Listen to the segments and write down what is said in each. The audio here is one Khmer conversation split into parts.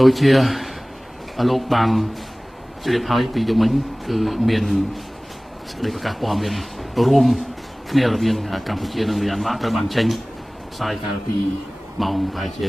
ដូចជាលោកបានជ្រាបហើយពីយមិញគឺមានសេចក្តីប្រកាសព័ត៌មានរួមគ្នារវាងកម្ពុជានិងមីយ៉ាន់ម៉ាត្រូវបានចេញផ្សាយកាលពីម៉ោងប្រហែលជា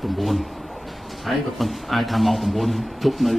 7:09ហើយក៏ប៉ុន្តែអាចថាម៉ោង9ជប់នៅ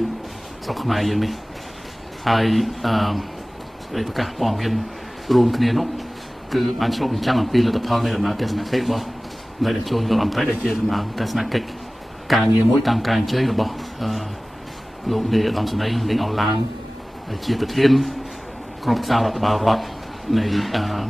ស្រុកខ្មែរយើងនេះហើយអឺសេចក្តីប្រកាសព័ត៌មានរួមគ្នានោះគឺបានឆ្លុះបញ្ចាំងអំពីលទ្ធផលនៃដំណើរទស្សនកិច្ចរបស់នៃតេជោយល់អន្តរដែលជាដំណើរទស្សនកិច្ច ការងារមួយតាមការអញ្ជើញរបស់អឺលោកនាយឧត្តមសេនីយ៍លេងអោឡាងជាប្រធានក្រុមប្រឹក្សារដ្ឋបាលរដ្ឋនៃ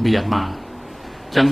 មីយ៉ាន់ម៉ាអញ្ចឹង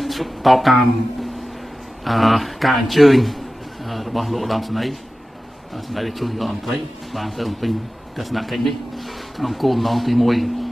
តបតាមអឺការអញ្ជើញរបស់លោកឧត្តមសេនីយ៍សម្ដេចតេជោយល់អន្តរបានទៅបំពេញទស្សនកិច្ចនេះក្នុងគោលបំណងទី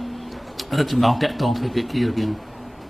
1រឹតចំណងតាក់ទងទ្វេភាគីរវាង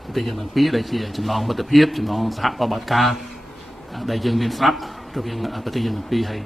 ប្រទេសយើងទាំងពីរដែលជាចំណងមិត្តភាពចំណងសហប្រតិបត្តិការដែលយើងមានស្រាប់ រវាងប្រទេសយើងទាំងពីរហើយ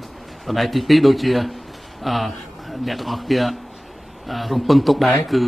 បណ្ដៃទី2ដូចជាអឺអ្នកទាំងអស់គ្នារំពឹងទុកដែរគឺ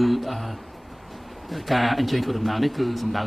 ការអញ្ជើញធ្វើដំណើរនេះគឺសម្ដៅ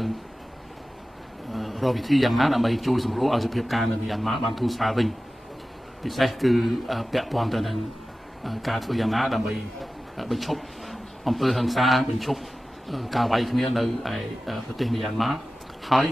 រកវិធីយ៉ាងណាដើម្បីជួយសម្រួលឲ្យសភាពការនៅមីយ៉ាន់ម៉ាបានធូរស្រាលវិញពិសេសគឺពាក់ព័ន្ធទៅនឹងការធ្វើយ៉ាងណាដើម្បីបញ្ឈប់អំពើហិង្សាបញ្ឈប់ការវាយគ្នានៅឯប្រទេសមីយ៉ាន់ម៉ាហើយ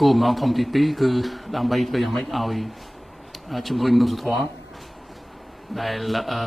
គោលបំណងធំទី2គឺដើម្បីធ្វើយ៉ាងម៉េចឲ្យជំនួយមនុស្សធម៌ដែល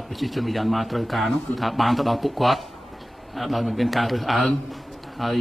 ប្រជាជនមីយ៉ាន់ម៉ាត្រូវការនោះគឺថាបានទៅដល់ពួកគាត់ដោយមិនមានការរើសអើងហើយ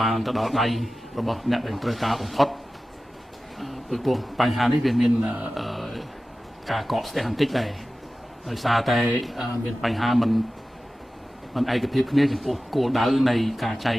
បានទៅដល់ដៃរបស់អ្នកដែលត្រូវការបំផុតពីព្រោះបញ្ហានេះវាមានការកកស្ទះបន្តិចដែរដោយសារតែមានបញ្ហាមិនមិនឯកភាពគ្នាចំពោះគោលដៅនៃការចែក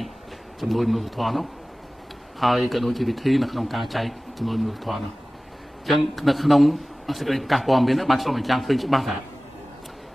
ចំនួនមនុស្សធម៌នោះ ហើយក៏ដូចជាវិធីនៅក្នុងការចែកចំនួនមនុស្សធម៌នោះអញ្ចឹងនៅក្នុងសេចក្តីប្រកាសព័ត៌មានបានឆ្លុះបញ្ចាំងឃើញច្បាស់ថា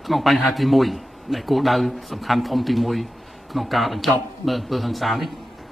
ក្នុងបញ្ហាទី1នៃគោលដៅសំខាន់ធំទី1ក្នុងការបញ្ចប់នៅអំពើហិង្សានេះ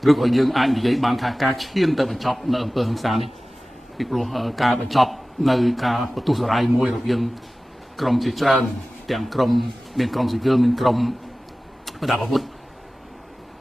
ឬក៏យើងអាចនិយាយបានថាការឈានទៅបញ្ចប់នៅអំពើហិង្សានេះពីព្រោះការបញ្ចប់នៅការបន្ទុះសារាយមួយរវាងក្រមជាច្រើនទាំងក្រមមានក្រមស៊ីវិលមានក្រមប្រដាប់អាវុធ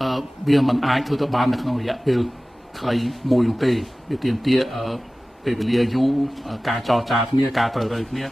អឺវាមិនអាចធ្វើទៅបាននៅក្នុងរយៈពេល ខ្លីមួយនោះទេវាទាមទារពេលវេលាយូរការចរចាគ្នាការត្រូវរើគ្នា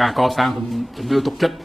ការកសាងជំនឿទុកចិត្ត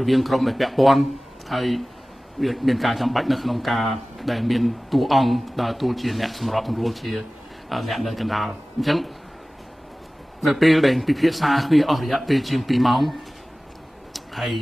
រវាងក្រុមដែលពាក់ព័ន្ធហើយវាមានការចាំបាច់នៅក្នុងការដែលមានតួអង្គដើរតួជាអ្នកសម្របសម្រួលជាអ្នកនៅកណ្ដាលអញ្ចឹងនៅពេលដែលពិភាក្សាគ្នាអស់រយៈពេលជាង2ម៉ោងហើយ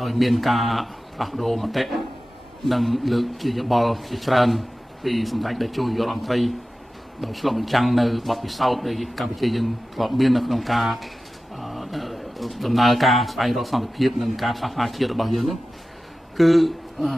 ដោយមានការផ្លាស់ប្ដូរមតិនិងលើកជាយោបល់ជាច្រើន ពីសម្ដេចតេជោយុរដ្ឋមន្ត្រីដោយឆ្លុះបញ្ចាំងនៅបទពិសោធន៍ដែលកម្ពុជាយើងធ្លាប់មាននៅក្នុងការដំណើរការស្វែងរកសន្តិភាពនិងការផ្សះផ្សាជាតិរបស់យើងនោះគឺ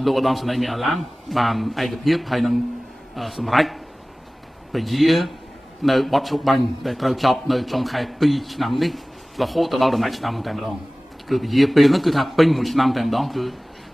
លោកឧត្តមសេនីយ៍មានអាឡាំងបានឯកភាពហើយនឹងសម្រេចពជានៅបទឈប់បាញ់ដែលត្រូវចប់នៅចុងខែ2ឆ្នាំនេះរហូតទៅដល់ដំណាច់ឆ្នាំតែម្ដងគឺពជាពេលនោះគឺថាពេញមួយឆ្នាំតែម្ដងគឺ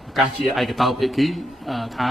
ប្រកាសជាឯកតោភាគីថា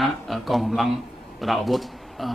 កងកម្លាំងប្រដាប់អាវុធ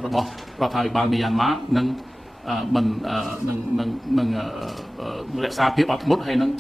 របស់រដ្ឋាភិបាលមីយ៉ាន់ម៉ានឹងមិននឹងនឹងនឹងរក្សាភាពអត់ធ្មត់ហើយនឹង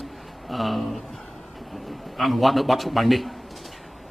អនុវត្តនៅបទឈប់បាញ់នេះ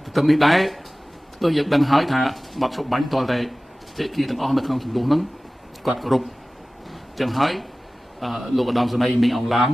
ទន្ទឹមនេះដែរដូចយើងដឹងហើយថាបទឈប់បាញ់តលតែភាគីទាំងអស់នៅក្នុងចំនួនហ្នឹងគាត់គោរពចឹងហើយលោកឧត្តមសេនីយ៍មីងអងឡាន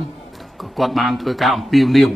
ក៏គាត់បានធ្វើការអំពាវនាវ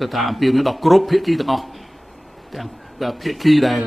ទៅថាអំពាវនាវដល់គ្រប់ភាគីទាំងអស់ទាំង ភាគីដែល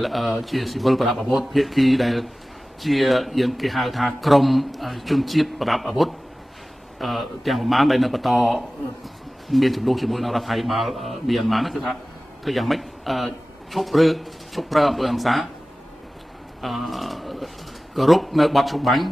ជាស៊ីវិលប្រដាប់អាវុធភាគីដែលជាយើងគេហៅថាក្រមជនជាតិប្រដាប់អាវុធទាំងប្រមាណដែលនៅបន្តមានចំនួនជាមួយនឹងរដ្ឋាភិបាលមីយ៉ាន់ម៉ានោះគឺថាធ្វើយ៉ាងម៉េចឈប់រើឈប់ប្រើអំពើហិង្សាអឺគោរពនៅបទឈប់បាញ់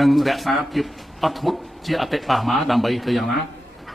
និងរក្សាភាពអត់ធ្មត់ជាអតិបរមាដើម្បីធ្វើយ៉ាងណា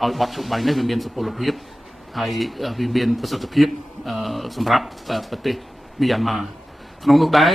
ឲ្យបទឈប់បាញ់នេះវាមានសុពលភាព ហើយវាមានប្រសិទ្ធភាពសម្រាប់ប្រទេសមីយ៉ាន់ម៉ាក្នុងនោះដែរ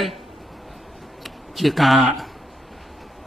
ជាការ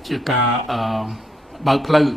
ជាការបើកផ្លូវ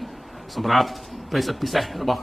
សម្រាប់ប្រិស័ទពិសេសរបស់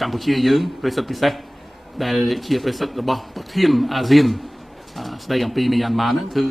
កម្ពុជាយើងប្រិស័ទពិសេសដែលជាប្រិស័ទរបស់ប្រធានអាស៊ានស្ដីអំពីមីយ៉ាន់ម៉ាហ្នឹងគឺ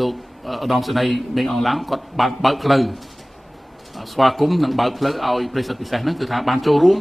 លោកឧត្តមសេនីយ៍មេងអងឡាំងគាត់បានបើកផ្លូវ ស្វាគមន៍និងបើកផ្លូវឲ្យប្រិស័ទពិសេសហ្នឹងគឺថាបានចូលរួម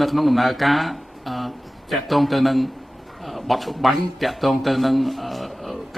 នៅក្នុងដំណើរការតាក់ទងទៅនឹងបទឈប់បាញ់តាក់ទងទៅនឹង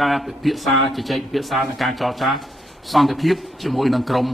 ការពិភាក្សាជជែកពិភាក្សានិងការចរចាសន្តិភាពជាមួយនឹងក្រម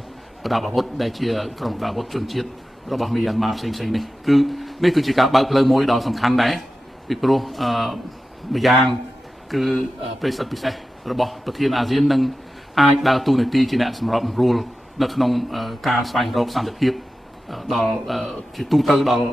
ប្រដាប់អាវុធដែលជាក្រុមប្រដាប់អាវុធជនជាតិរបស់មីយ៉ាន់ម៉ាផ្សេងៗនេះគឺនេះគឺជាការបើកផ្លូវមួយដ៏សំខាន់ដែរពីព្រោះអឺម្យ៉ាងគឺប្រេសិតពិសេសរបស់ប្រធានអាស៊ាននឹងអាចដើរតួនាទីជាអ្នកសម្របសម្រួល នៅក្នុងការស្វែងរកសន្តិភាពដល់ជាទូទៅដល់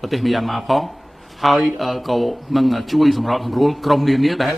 ប្រទេសមីយ៉ាន់ម៉ាផងហើយក៏នឹងជួយសម្របសម្រួលក្រុមនានាដែល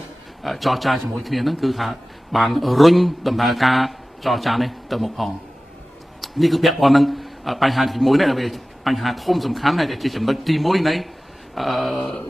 ចរចាជាមួយគ្នាហ្នឹងគឺថាបានរុញដំណើរការចរចានេះទៅមុខផងនេះគឺពាក់ព័ន្ធនឹងបញ្ហាទី1នេះវាបញ្ហាធំសំខាន់ហើយជាចំណុចទី1នៃអឺ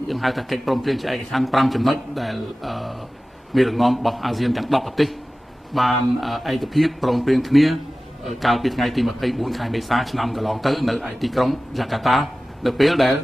យើងហៅថាកិច្ចព្រមព្រៀងជាឯកច្ឆន្ទ5ចំណុចដែលអឺមានរងំរបស់អាស៊ានទាំង10ប្រទេសបានឯកភាពព្រមព្រៀងគ្នា កាលពីថ្ងៃទី24ខែមេសាឆ្នាំកន្លងទៅនៅឯទីក្រុងយ៉ាកាតានៅពេលដែល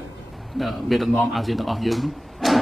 មានដឹកនាំអាស៊ានទាំងអស់យើង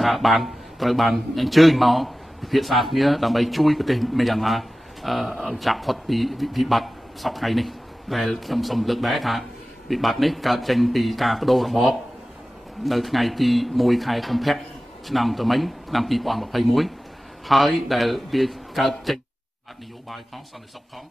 ថាបានត្រូវបានអញ្ជើញមកពិភាក្សាគ្នាដើម្បីជួយប្រទេសមីយ៉ាន់ម៉ាចាក់ផុតពីវិបត្តិសពថ្ងៃនេះដែលខ្ញុំសូមលើកដែរថាវិបត្តិនេះកើតចេញពីការបដូររបបនៅថ្ងៃទី1ខែកុម្ភៈឆ្នាំទៅមិញឆ្នាំ2021ហើយដែលវាកើតចេញបាត់នយោបាយផងសន្តិសុខផង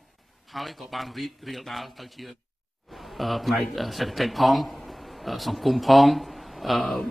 ហើយក៏បានរីករាលដាលទៅជាផ្នែកសេដ្ឋកិច្ចផងសង្គមផង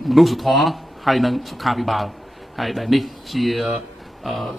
មនុស្សធម៌ហើយនិងសុខាភិបាលហើយដែលនេះជា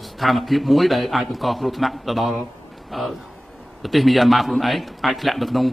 ស្ថានភាពមួយដែលអាចបង្កគ្រោះថ្នាក់ទៅដល់ប្រទេសមីយ៉ាន់ម៉ាខ្លួនឯងអាចធ្លាក់នៅក្នុង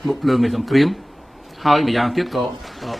ភ្លុកភ្លើងនៃសង្គ្រាមហើយម្យ៉ាងទៀតក៏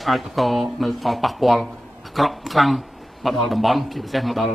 អាចបង្កនៅផលប៉ះពាល់អាក្រក់ខ្លាំងមកដល់តំបន់ជាពិសេសមកដល់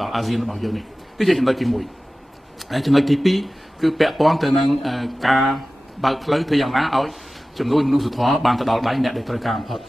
ដល់អាស៊ានរបស់យើងនេះនេះជាចំណុចទី1 ហើយចំណុចទី2គឺពាក់ព័ន្ធទៅនឹងការបើកផ្លូវធ្វើយ៉ាងណាឲ្យចំនួនមនុស្សធម៌បានទៅដល់ដៃអ្នកដែលត្រូវការបំផុត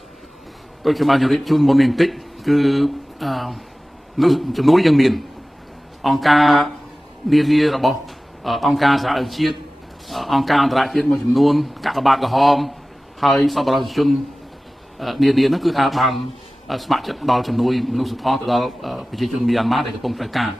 ដូចខ្ញុំបានជម្រាបជូនមុននេះបន្តិចគឺអឺចំនួនយើងមាន អង្គការនានារបស់អង្គការសហជីវជាតិអង្គការអន្តរជាតិមួយចំនួនកាកបាទក្រហមហើយសប្បុរសជននានាហ្នឹងគឺថាបានស្ម័គ្រចិត្តដល់ជំនួយមនុស្សធម៌ទៅដល់ប្រជាជនមីយ៉ាន់ម៉ាដែលកំពុងត្រូវការ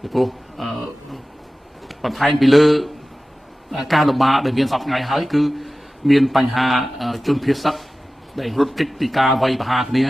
ពីព្រោះ បន្ថែមពីលើការលំបាកដែលមានសពថ្ងៃហើយគឺមានបញ្ហាជនភៀសសឹកដែលរត់គេចពីការវាយប្រហារគ្នា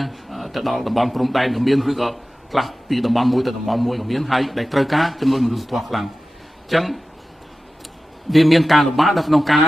ទៅដល់តំបន់ព្រំដែនក៏មានឬក៏ខ្លះពីតំបន់មួយទៅតំបន់មួយក៏មានហើយដែលត្រូវការចំនួនមនុស្សធម៌ខ្លាំងអញ្ចឹងវាមានការលំបាកនៅក្នុងការ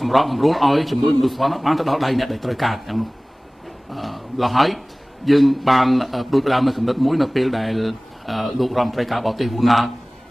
សម្របសម្រួលឲ្យចំនួនមនុស្សធម៌បានទៅដល់ដៃអ្នកដែលត្រូវការទាំងនោះអឺឡោះហើយយើងបានព្រួយផ្ដើមនៅកំណត់មួយនៅពេលដែលលោករដ្ឋមន្ត្រីការបរទេសវូណា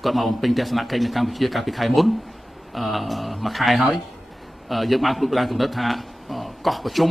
គាត់មកបំពេញទស្សនកិច្ចនៅកម្ពុជាកាលពីខែមុនអឺមួយខែហើយយើងបានព្រួយផ្ដើមកំណត់ថាកោះប្រជុំ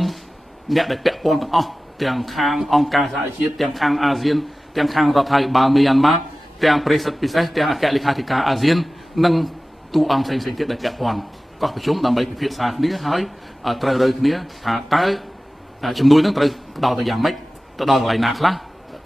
អ្នកដែលពាក់ព័ន្ធទាំងអស់ទាំងខាងអង្គការសហជាតិទាំងខាងអាស៊ាន ទាំងខាងរដ្ឋាភិបាលមីយ៉ាន់ម៉ាទាំងប្រេសិតពិសេសទាំងអគ្គលេខាធិការអាស៊ាន និងតួអង្គផ្សេងៗទៀតដែលពាក់ព័ន្ធកោះប្រជុំដើម្បីពិភាក្សាគ្នាហើយត្រូវរើគ្នាថាតើជំនួយនឹងត្រូវផ្ដល់ទៅយ៉ាងម៉េចទៅដល់កន្លែងណាខ្លះ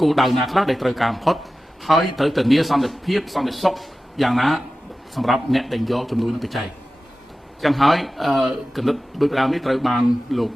គោលដៅណាខ្លះដែលត្រូវការបំផុត ហើយត្រូវធានាសន្តិភាពសន្តិសុខយ៉ាងណាសម្រាប់អ្នកដែលយកជំនួយនឹងទៅចែកចឹងហើយកណិតដូចដើមនេះត្រូវបានលោក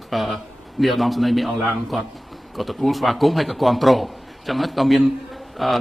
នាយឧត្តមសេនីយ៍មីអងឡាងគាត់ក៏ទទួលស្វាគមន៍ហើយក៏គ្រប់គ្រងចឹងហើយក៏មាន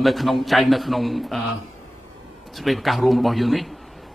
នៅក្នុងចែងនៅក្នុងសេចក្តីប្រកាសរួមរបស់យើងនេះ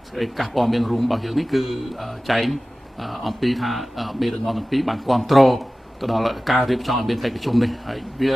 សេចក្តីប្រកាសព័ត៌មានរួមរបស់យើងនេះគឺចែងអំពីថាមេដឹកនាំទាំងពីរបានគ្រប់គ្រងទៅដល់ការរៀបចំឲ្យមានកិច្ចប្រជុំនេះហើយវា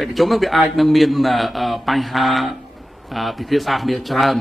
កិច្ចប្រជុំនោះវាអាចនឹងមានបញ្ហាពិភាក្សាគ្នាច្រើន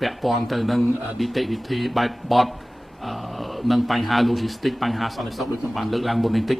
ពាក់ព័ន្ធទៅនឹងនីតិវិធីបែបបត់និងបញ្ហា logistic បញ្ហាសន្តិសុខដូចខ្ញុំបានលើកឡើងមុននេះតិច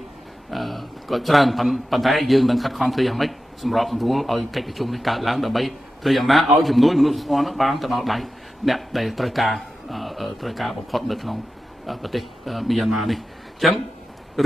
ក៏ច្រើនប៉ុន្តែយើងនឹងខិតខំធ្វើយ៉ាងម៉េចសម្របសម្រួលឲ្យកិច្ចប្រជុំនេះកើតឡើងដើម្បីធ្វើយ៉ាងណាឲ្យចំនួនមនុស្សធម៌នោះបានទៅដល់ដៃអ្នកដែលត្រូវការត្រូវការបំផុតនៅក្នុងប្រទេសមីយ៉ាន់ម៉ានេះអញ្ចឹង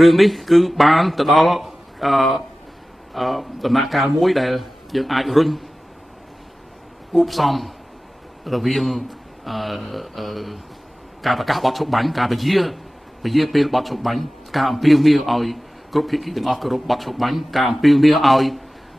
រឿងនេះគឺបានទៅដល់អឺ ដំណាក់កាលមួយដែលយើងអាចរុញគូផ្សំរវាងអឺការប្រកាសបទឈប់បាញ់ការពជាពជាពេលបទឈប់បាញ់ការអំពាវនាវឲ្យគ្រប់ភាគីទាំងអស់គោរពបទឈប់បាញ់ការអំពាវនាវឲ្យ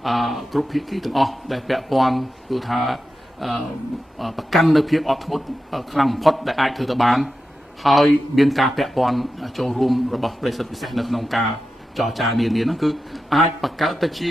អឺគ្រប់ភាគីទាំងអស់ដែលពាក់ព័ន្ធគឺថាប្រកាន់នៅភាពអត់ធ្មត់ខ្លាំងបំផុតដែលអាចធ្វើទៅបាន ហើយមានការពាក់ព័ន្ធចូលរួមរបស់ប្រិស័ទពិសេសនៅក្នុងការ ចរចានានាហ្នឹងគឺអាចបង្កើតទៅជា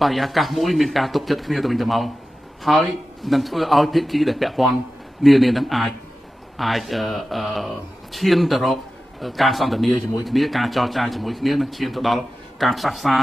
បរិយាកាសមួយមានការទុកចិត្តគ្នាទៅវិញទៅមកហើយនឹងធ្វើឲ្យភាគីដែលពាក់ព័ន្ធនានាហ្នឹងអាចអាចឈានទៅរកការសន្ទនាជាមួយគ្នាការចរចាជាមួយគ្នានឹងឈានទៅដល់ការផ្សះផ្សា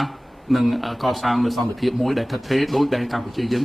និងកសាងនូវសន្តិភាពមួយដែលថិតថេរដោយដែលកម្ពុជាយើង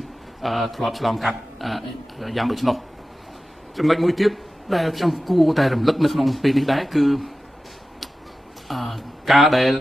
ធ្លាប់ឆ្លងកាត់យ៉ាងដូច្នោះចំណុចមួយទៀតដែលខ្ញុំគួរតែរំលឹកនៅក្នុងពេលនេះដែរគឺអឺការដែល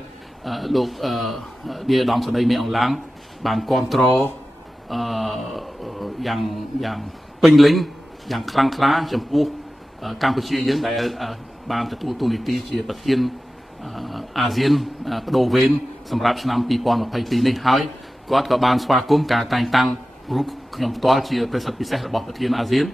លោកនាយឧត្តមសេនីយ៍មេអង្ឡាងបានគ្រប់គ្រងអឺយ៉ាងយ៉ាងពេញលេញយ៉ាងខ្លាំងក្លាចំពោះកម្ពុជាយើងដែលបានទទួលទូនីតិជាប្រធានអាស៊ានបដូវវេនសម្រាប់ឆ្នាំ2022នេះហើយគាត់ក៏បានស្វាគមន៍ការតែងតាំងរូបខ្ញុំផ្ទាល់ជាប្រសិទ្ធពិសេសរបស់ប្រធានអាស៊ាន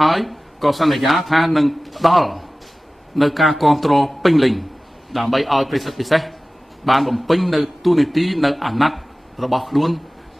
ហើយក៏សន្យាថានឹងផ្ដល់នៅការគ្រប់គ្រងពេញលេញដើម្បីឲ្យប្រសិទ្ធពិសេស បានបំពេញនៅទូនីតិនៅអាណត្តិរបស់ខ្លួន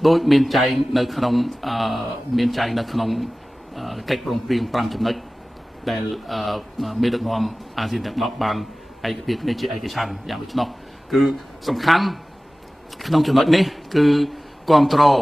ដោយមានចែងនៅក្នុងមានចែងនៅក្នុងកិច្ចព្រមព្រៀង5ចំណុចដែលមេដឹកនាំអាស៊ានទាំង10បានឯកភាពគ្នាជាឯកច្ឆន្ទយ៉ាងដូច្នោះគឺសំខាន់ក្នុងចំណុចនេះគឺគ្រប់គ្រង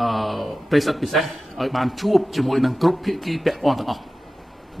អឺប្រិស័ទពិសេសឲ្យបានជួបជាមួយនឹងគ្រប់ភាគីពាក់ព័ន្ធទាំងអស់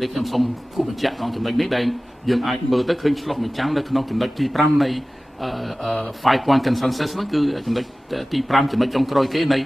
ដែលខ្ញុំសូមគូបញ្ជាក់ក្នុងចំណុចនេះដែលយើងអាចមើលទៅឃើញឆ្លុះបញ្ចាំងនៅក្នុងចំណុចទី5នៃ 5 point consensus ហ្នឹងគឺចំណុចទី5ចំណុចចុងក្រោយគេនៃ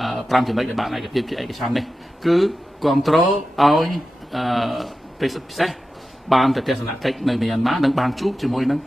5ចំណុចដែលបានឯកភាពជាឯកច្ឆន្ទនេះគឺគ្រប់គ្រងឲ្យប្រិស័ទពិសេសបានទៅទស្សនកិច្ចនៅមីយ៉ាន់ម៉ានិងបានជួបជាមួយនឹង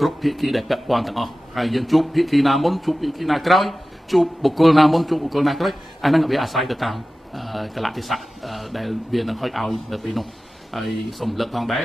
គ្រប់ភាគីដែលពាក់ព័ន្ធទាំងអស់ហើយយើងជួបភាគីណាមុនជួបភាគីណាក្រោយជួបបុគ្គលណាមុនជួបបុគ្គលណាក្រោយអាហ្នឹងវាអាស្រ័យទៅតាមកលៈទេសៈដែលវានឹងហុចឲ្យនៅពេលនោះហើយសូមរំលឹកផងដែរ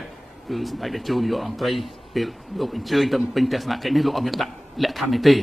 គឺសម្ដេចតេជោនាយករដ្ឋមន្ត្រី ពេលលោកអញ្ជើញទៅបំពេញទស្សនកិច្ចនេះលោកអត់មានដាក់លក្ខខណ្ឌនេះទេ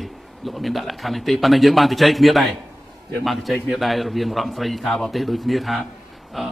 លោកអត់មានដាក់លក្ខខណ្ឌនេះទេប៉ុន្តែយើងបានជជែកគ្នាដែរយើងបានជជែកគ្នាដែររវាងរដ្ឋមន្ត្រីការបរទេសដូចគ្នាថា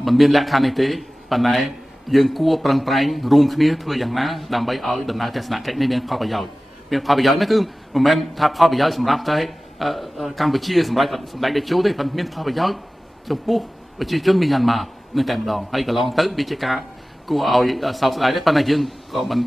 มันមានលក្ខខណ្ឌនេះទេប៉ុន្តែយើងគួរប្រឹងប្រែងរួមគ្នាធ្វើយ៉ាងណាដើម្បីឲ្យដំណើរទស្សនកិច្ចនេះមានផលប្រយោជន៍មានផលប្រយោជន៍នេះគឺមិនមែនថាផលប្រយោជន៍សម្រាប់តែកម្ពុជាសម្រាប់សម្ដេចតេជោទេប៉ុន្តែមានផលប្រយោជន៍ចំពោះប្រជាជនមីយ៉ាន់ម៉ានឹងតែម្ដងហើយកន្លងទៅវាជាការគួរឲ្យសោកស្ដាយដែរប៉ុន្តែយើងក៏មិន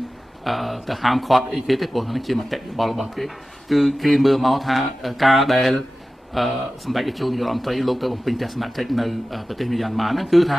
ទៅហាមឃាត់អីគេទេព្រោះនេះជាមតិយោបល់របស់គេគឺគេមើលមកថាការដែលសម្ដេចតេជោនាយករដ្ឋមន្ត្រីលោកទៅបំពេញទស្សនកិច្ចនៅប្រទេសមីយ៉ាន់ម៉ាហ្នឹងគឺថា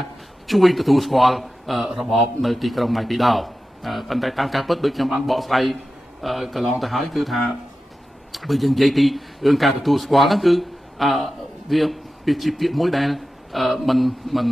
ជួយទទួលស្គាល់របបនៅទីក្រុងម៉ៃពីដោប៉ុន្តែតាមការពិតដូចខ្ញុំបានបកស្រាយកន្លងទៅហើយគឺថាបើយើងនិយាយពីរឿងការទទួលស្គាល់ហ្នឹងគឺអឺវាវាជាពាក្យមួយដែលអឺมันมัน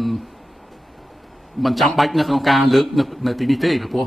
มันចាំបាច់នៅក្នុងការលើកនៅទីនេះទេពីព្រោះ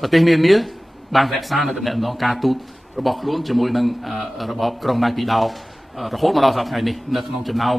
ប្រទេសនានាបានរក្សានៅតំណែងការទូតរបស់ខ្លួនជាមួយនឹងរបបក្រុងណៃពីដោរហូតមកដល់សប្តាហ៍ថ្ងៃនេះនៅក្នុងចំណោម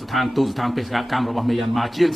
ស្ថានទូតស្ថានបេសកកម្មរបស់មីយ៉ាន់ម៉ាជាង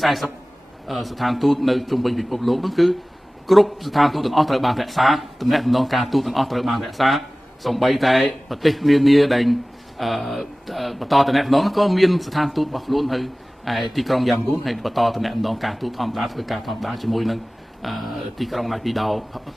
40ស្ថានទូតនៅជុំវិញពិភពលោកនោះគឺគ្រប់ស្ថានទូតទាំងអស់ត្រូវបានរក្សាតំណែងតំណងការទូតទាំងអស់ត្រូវបានរក្សាសំបីតែប្រទេសនានាដែលបន្តតំណែងតំណងក៏មានស្ថានទូតរបស់ខ្លួននៅឯទីក្រុងយ៉ាំងូនហើយបន្តតំណែងតំណងការទូតធម្មតាធ្វើការធម្មតាជាមួយនឹង ទីក្រុងណៃពីដោ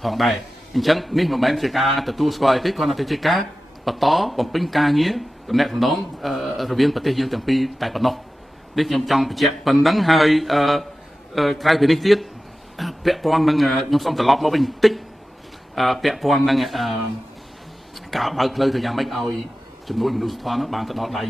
ផងដែរអញ្ចឹងនេះមិនមែនជាការទទួលស្គាល់ទេគ្រាន់តែជាការបន្តបំពេញការងារតំណែងតំណងរវាងប្រទេសយើងទាំងពីរតែប៉ុណ្ណោះនេះខ្ញុំចង់បញ្ជាក់ប៉ុណ្ណឹងហើយក្រៅពីនេះទៀតពាក់ព័ន្ធនឹងខ្ញុំសូមត្រឡប់មកវិញបន្តិចពាក់ព័ន្ធនឹងការបើកផ្លូវទៅយ៉ាងម៉េចឲ្យចំនួនមនុស្សធម៌នោះបានទៅដល់ដៃ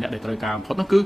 អ្នកដែលត្រូវការបំផុតនោះគឺ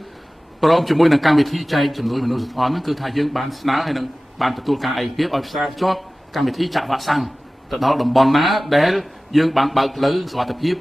ព្រមជាមួយនឹងកម្មវិធីចែកចំនួនមនុស្សធម៌នោះគឺថាយើងបានស្នើហើយនឹង បានទទួលការឯកភាពឲ្យផ្សារភ្ជាប់កម្មវិធីចាក់វ៉ាក់សាំងទៅដល់តំបន់ណាដែល យើងបានបើកផ្លូវសុវត្ថិភាព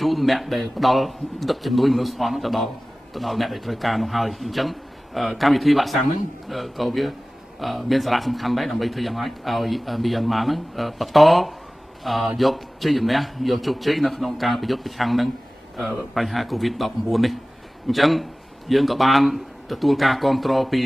ជូនអ្នកដែលផ្ដល់ដឹកជំនួយមនុស្សធម៌ទៅដល់ទៅដល់អ្នកដែលត្រូវការនោះហើយអញ្ចឹងកម្មវិធីវ៉ាក់សាំងហ្នឹងក៏វាមានសារៈសំខាន់ដែរដើម្បីធ្វើយ៉ាងម៉េចឲ្យមីយ៉ាន់ម៉ាហ្នឹងបន្តយកជ័យជំនះយកជោគជ័យនៅក្នុងការប្រយុទ្ធប្រឆាំងនឹងបញ្ហា COVID-19 នេះអញ្ចឹងយើងក៏បានទទួលការគ្រប់គ្រងពី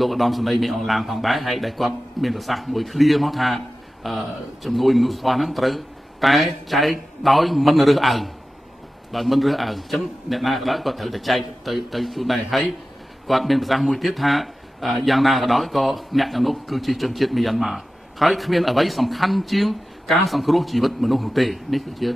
លោកឧត្តមសេនីយ៍មីអងឡាងផងដែរហើយដែលគាត់មានប្រសាសន៍មួយឃ្លាមកថាជំនួយមនុស្សធម៌ហ្នឹងត្រូវតែចែកដោយមិនរើសអើងដោយមិនរើសអើងអញ្ចឹងអ្នកណាក៏ដោយគាត់ត្រូវតែចែកទៅទៅជូនដែរហើយគាត់មានប្រសាសន៍មួយទៀតថាយ៉ាងណាក៏ដោយក៏អ្នកទាំងនោះគឺជាជនជាតិមីយ៉ាន់ម៉ាហើយគ្មានអ្វីសំខាន់ជាងការសង្គ្រោះជីវិតមនុស្សនោះទេនេះគឺជា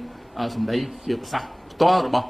សម្ដីជាប្រសាសន៍ផ្ទាល់របស់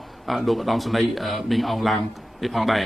លោកឧត្តមសេនីយ៍មីងអងឡាងនេះផងដែរ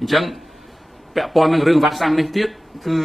អញ្ចឹង ពាក់ព័ន្ធនឹងរឿងវ៉ាក់សាំងនេះទៀតគឺ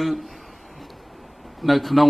នៅក្នុង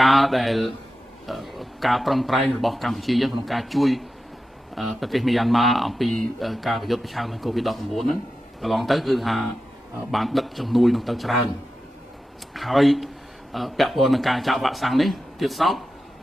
ការដែលការប្រឹងប្រែងរបស់កម្ពុជាយើងក្នុងការជួយប្រទេសមីយ៉ាន់ម៉ាអំពីការប្រយុទ្ធប្រឆាំងនឹង COVID-19 ហ្នឹងកន្លងទៅគឺថាបានដឹកជំនួយនឹងទៅច្រើនហើយពាក់ព័ន្ធនឹងការចាក់វ៉ាក់សាំងនេះទៀតសោត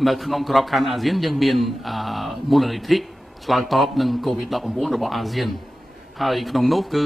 នៅក្នុងក្របខ័ណ្ឌអាស៊ានយើងមានមូលនិធិឆ្លើយតបនឹង COVID-19 របស់អាស៊ានហើយក្នុងនោះគឺ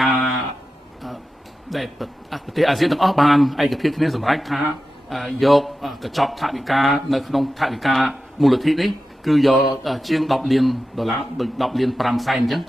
ការដែលប្រទេសអាស៊ានទាំងអស់បានឯកភាពគ្នាសម្រេចថាយកកញ្ចប់ថវិកានៅក្នុងថវិកាមូលនិធិនេះគឺយកជាង10លានដុល្លារដូច10លាន5សែនអញ្ចឹង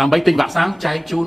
ដើម្បីទិញវ៉ាក់សាំងចែកជូន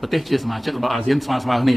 ប្រទេសជាសមាជិករបស់អាស៊ានស្មើស្មើគ្នា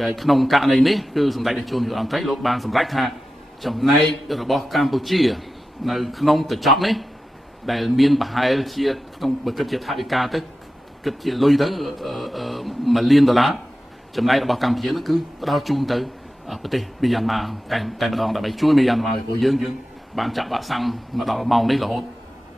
ហើយក្នុងករណីនេះគឺសម្ដេចនាយកនាយករដ្ឋមន្ត្រីលោកបានសម្រេចថាចំណែករបស់កម្ពុជា នៅក្នុងកញ្ចប់នេះ ដែលមានប្រហែលជាក្នុងបើគិតជាថវិកាទៅ គិតជាលុយទៅ1លានដុល្លារចំណែករបស់កម្ពុជានោះគឺផ្ដល់ជូនទៅប្រទេសមីយ៉ាន់ម៉ាតែតែម្ដងដើម្បីជួយមីយ៉ាន់ម៉ាព្រោះយើងយើងបានចាក់វ៉ាក់សាំងមកដល់ម៉ោងនេះរហូត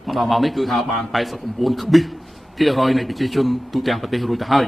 មកដល់ម៉ោងនេះគឺថាបាន89ក្បៀសភាគរយនៃប្រជាជនទូទាំងប្រទេសរួចទៅហើយ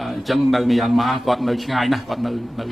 អញ្ចឹងនៅមីយ៉ាន់ម៉ាគាត់នៅឆ្ងាយណាស់គាត់នៅនៅ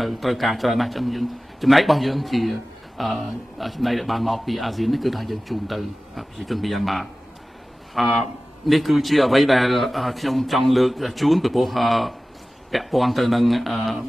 នៅត្រូវការច្រើនណាស់អញ្ចឹងយើងចំណែករបស់យើងជាចំណែកដែលបានមកពីអាស៊ាននេះគឺថាយើងជូនទៅប្រជាជនមីយ៉ាន់ម៉ាអឺ នេះគឺជាអ្វីដែលខ្ញុំចង់លើកជូនពីព្រោះពាក់ព័ន្ធទៅនឹង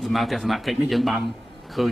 ដំណើរទស្សនកិច្ចនេះយើងបានឃើញ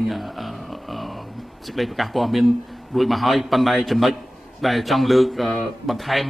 សេចក្តីប្រកាសព័ត៌មានរួចមកហើយប៉ុន្តែចំណុចដែលចង់លើកបន្ថែម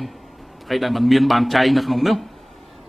ហើយដែលมันមានបានចែងនៅក្នុងនោះ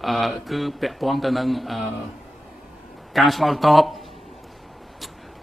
អឺគឺពាក់ព័ន្ធទៅនឹងអឺការឆ្លើយតប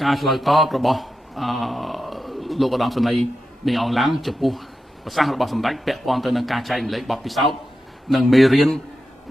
ការឆ្លើយតបរបស់អឺលោកឧត្តមសេនីយ៍មីអងឡាំងចំពោះប្រសាសន៍របស់សម្ដេចពាក់ព័ន្ធទៅនឹងការចែកម្លែកបទពិសោធន៍ និងមេរៀន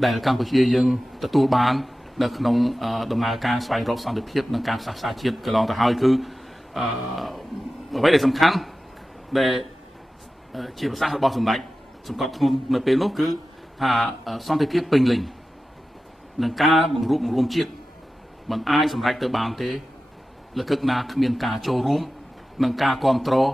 ដែលកម្ពុជាយើងទទួលបាន នៅក្នុងដំណើរការស្វែងរកសន្តិភាពនិងការផ្សះផ្សាជាតិកន្លងទៅហើយគឺអឺអ្វីដែលសំខាន់ដែលជាប្រសាសន៍របស់សម្ដេចសង្កត់ធ្ងន់នៅពេលនោះគឺថាសន្តិភាពពេញលេញនឹងការបង្រួបបង្រួមជាតិมันអាចសម្រេចទៅបានទេលកឹកណាគ្មានការចូលរួមនិងការគ្រប់គ្រង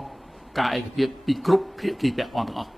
ការឯកភាពពីគ្រប់ភាគីពាក់ព័ន្ធទាំងអស់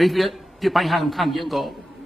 នេះវា ជាបញ្ហាសំខាន់យើងក៏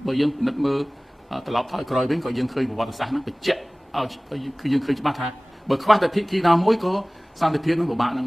បើយើងពិនិត្យមើលត្រឡប់ថយក្រោយវិញក៏យើងឃើញប្រវត្តិសាស្ត្រហ្នឹងបញ្ជាក់ឲ្យគឺយើងឃើញច្បាស់ថាបើខ្វះតែភាគីណាមួយក៏សន្តិភាពនឹងពិបាកនឹង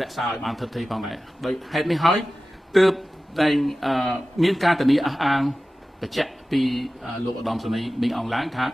រក្សាឲ្យបានថិតថេរផងដែរដោយហេតុនេះហើយទើបតែមានការធានាអះអាងបញ្ជាក់ពីលោកឧត្តមសេនីយ៍មីងអងឡាងថា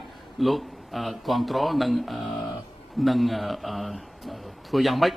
លោកគ្រប់គ្រងនឹងនឹងធ្វើយ៉ាងម៉េច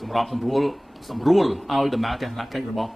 សម្របសម្រួលសម្រួលឲ្យដំណើរទស្សនកិច្ចរបស់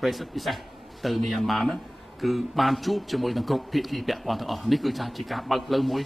ប្រិសិទ្ធពិសេស ទៅមីយ៉ាន់ម៉ាហ្នឹងគឺបានជួបជាមួយនឹងគ្រប់ភាគីពាក់ព័ន្ធទាំងអស់នេះគឺជាការបើកផ្លូវមួយ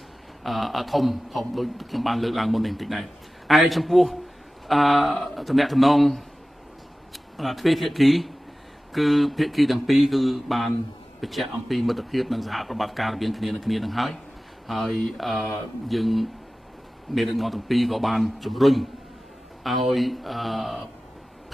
ធំធំដូចខ្ញុំបានលើកឡើងមុននេះបន្តិចដែរឯចំពោះអឺតំណែងតំណងទ្វេភាគីគឺភាគីទាំងពីរគឺបានបញ្ជាក់អំពីមិត្តភាពនិងសហប្រតិបត្តិការរវាងគ្នានឹងគ្នានឹងហើយហើយអឺយើងមេដឹកនាំទាំងពីរក៏បានជំរុញឲ្យអឺ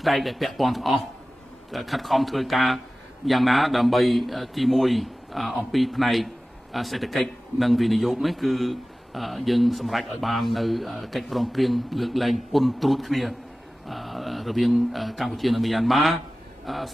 ផ្នែកដែលពាក់ព័ន្ធទាំងអស់ខិតខំធ្វើការ យ៉ាងណាដើម្បីទី1អំពីផ្នែកសេដ្ឋកិច្ចនិងវិនិយោគនេះគឺយើងសម្រេចឲ្យបាននៅកិច្ចព្រមព្រៀងលើកលែងពន្ធត្រួតគ្នារវាងកម្ពុជានិងមីយ៉ាន់ម៉ា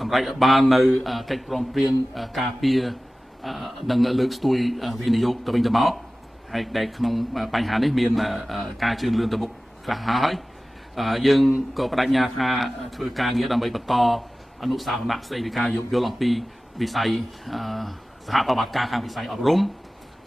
សម្រេចឲ្យបាននៅកិច្ចព្រមព្រៀងការពារនិងលើកស្ទួយវិនិយោគទៅវិញទៅមកហើយដែលក្នុងបញ្ហានេះមានការជឿនលឿនទៅមុខខ្លះហើយយើងក៏បដិញ្ញាថាធ្វើការងារដើម្បីបន្ត អនុសាសនៈស្ដីពីការយោគយល់អំពីវិស័យសហប្រតិបត្តិការខាងវិស័យអប់រំ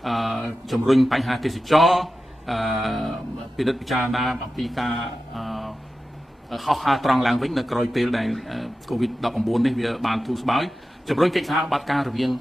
អឺជំរុញបញ្ហាទេសចរអឺពិនិត្យពិចារណាអំពីការអឺហោះហើរត្រង់ឡើងវិញនៅក្រោយពេលដែល COVID-19 នេះវាបានធូរស្បើយជំរុញកិច្ចសហប្រតិបត្តិការរវាង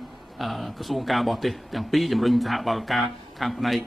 ក្រសួងការបរទេសទាំងពីរជំរុញសហប្រតិបត្តិការខាងផ្នែក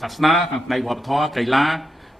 សាសនាខាងផ្នែកវប្បធម៌កីឡា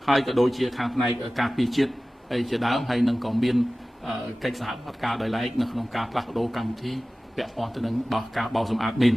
ហើយក៏ដូចជាខាងផ្នែកការពារជាតិអីជាដើមហើយនឹងក៏មាន កិច្ចសហប្រតិបត្តិការដោយឡែកនៅក្នុងការផ្លាស់ប្ដូរកម្មវិធីពាក់ព័ន្ធទៅនឹងបោះការបោសម្អាតមីន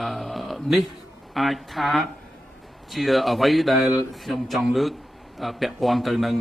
អឺនេះអាចថាជាអ្វីដែលខ្ញុំចង់លើកពាក់ព័ន្ធទៅនឹង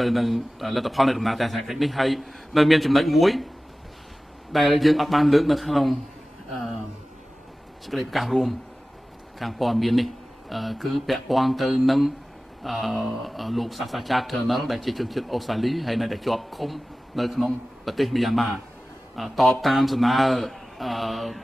ទៅនឹងលទ្ធផលនៃដំណើរទស្សនកិច្ចនេះហើយនៅមានចំណុចមួយដែលយើងអត់បានលើកនៅក្នុងអឺសេចក្តីប្រកាសរួមខាងព័ត៌មាននេះគឺពាក់ព័ន្ធទៅនឹងអឺ លោកសាស្ត្រាចារ្យ Turner ដែលជាជនជាតិអូស្ត្រាលីហើយនៅតែជាប់ឃុំនៅក្នុងប្រទេសមីយ៉ាន់ម៉ាតបតាមសំណើ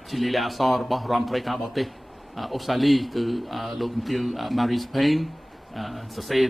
ជាលិលាអសររបស់រដ្ឋមន្ត្រីការបរទេសអូស្ត្រាលីគឺលោកជំទាវ Marie Spain សរសេរ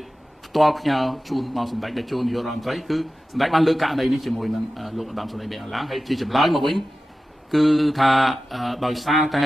ផ្ទាល់ផ្ញើជូនមកសម្ដេចតេជោនាយករដ្ឋមន្ត្រីគឺសម្ដេចបានលើកករណីនេះជាមួយនឹងលោកឧត្តមសេនីយ៍បេអាឡាហើយជាចម្លើយមកវិញគឺថាដោយសារតែ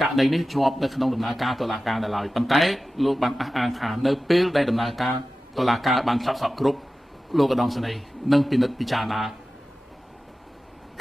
ករណីនេះជាប់នៅក្នុងដំណើរការតុលាការដល់ហើយប៉ុន្តែលោកបានអះអាងថានៅពេលដែលដំណើរការតុលាការបានចប់សពគ្រប់លោកឧត្តមសេនីយ៍នឹងពិនិត្យពិចារណា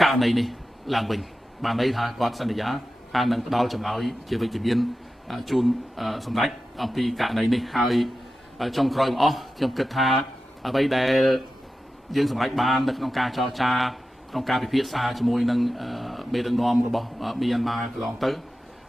ករណីនេះឡើងវិញបានន័យថាគាត់សន្យាហើយនឹងផ្ដល់ចម្លើយជាវិជ្ជមានជូនសម្ដេចអំពីករណីនេះហើយចុងក្រោយមកអស់ខ្ញុំគិតថាអ្វីដែលយើងសម្រេចបាននៅក្នុងការចរចា ក្នុងការពិភាក្សាជាមួយនឹងមេដឹកនាំរបស់មីយ៉ាន់ម៉ាកន្លងទៅ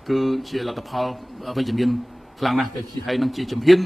គឺជាលទ្ធផលវិជ្ជមានខ្លាំងណាស់ហើយនឹងជាជំហាន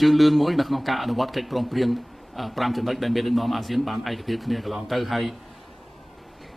ជឿនលឿនមួយនៅក្នុងការអនុវត្តកិច្ចព្រមព្រៀង5ចំណុចដែលមេដឹកនាំអាស៊ានបានឯកភាពគ្នាកន្លងទៅហើយ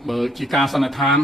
បើជាការសន្និដ្ឋាន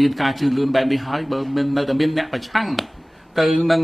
មានការជឿនលឿនបែបនេះហើយបើមិននៅតែមានអ្នកប្រឆាំងទៅនឹង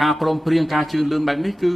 ការព្រមព្រៀងការជឿនលឿនបែបនេះគឺ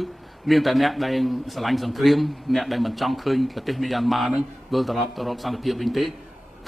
មានតែអ្នកដែលស្រឡាញ់សង្គ្រាមអ្នកដែលមិនចង់ឃើញប្រទេសមីយ៉ាន់ម៉ានឹងវិលត្រឡប់ទៅរកសន្តិភាពវិញទេ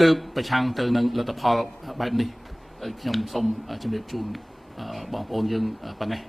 ទើបប្រឆាំងទៅនឹងលទ្ធផលបែបនេះខ្ញុំសូមជម្រាបជូនបងប្អូនយើងប៉ុណ្ណេះ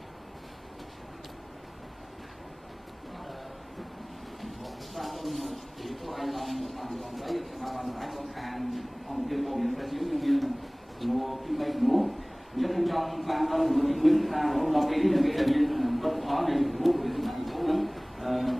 បានដល់ជំនួយទី1ថារហូតដល់ពេលនេះនៅពេលដែលមានផលិតផលនៃរូបឬសម្រាប់ទីចូលហ្នឹង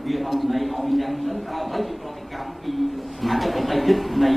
វាអំណៃឲ្យ យ៉ាងទៅតើអ្វីជាប្រតិកម្មពីសមាជិកប្រទេសទៀតនៃ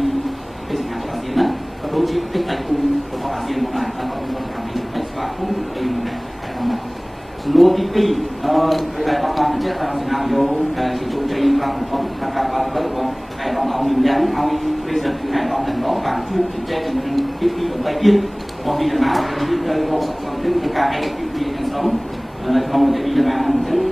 ទេសនាអាស៊ានណាក៏ដូចជាប្រទេសដៃគូរបស់អាស៊ានមកដែរតើគាត់មានប្រតិកម្មនេះហើយស្វាគមន៍ទៅមិនដែរតែមកសំណួរទី2អឺពេលដែលអត់បានបញ្ជាក់ថាសេណារីយ៉ូដែលជាជោគជ័យខ្លាំងបំផុតថាការបើកទៅរបស់ឯកឧត្តមអង្គមានយ៉ាងឲ្យ president គឺឯកឧត្តមទាំងនោះបានជួបជជែកជាមួយនឹងទី2ដើម្បីទៀតរបស់មីយ៉ាន់ម៉ាគឺទៅរកសន្តិភាពក្នុងការឯកភាព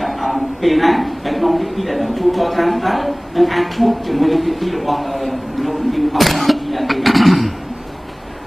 ចចាប់តាមពេលណាតែក្នុងទី2ដែលជួបចរចាតើនឹងអាចជួបជាមួយនឹងទី2របស់លោកនាយកអង្គការទីអាទី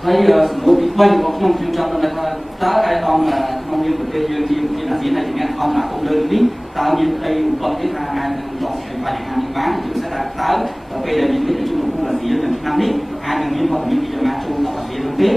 ហើយសំណួរទី3របស់ខ្ញុំខ្ញុំចង់ដឹងថាតើឯកឧត្តមក្នុងនាមប្រទេសយើងជាប្រទេសអាស៊ានហើយជាអ្នកអង្គការលើនេះតើមានអីឧបករណ៍ទេថាអាចនឹងដោះស្រាយបញ្ហានេះបានជាពិសេសថាតើដល់ពេលដែលមាននេះជួបក្នុងអាស៊ាននៅឆ្នាំនេះអាចនឹងមានវត្តមានពីចំណាចូលដល់អាស៊ាននោះទេ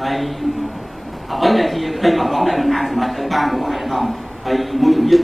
ហើយអ្វីដែលជាក្តីបារម្ភដែលមិនអាចសម្រេចទៅបានរបស់ឯកឧត្តមហើយមួយជំហា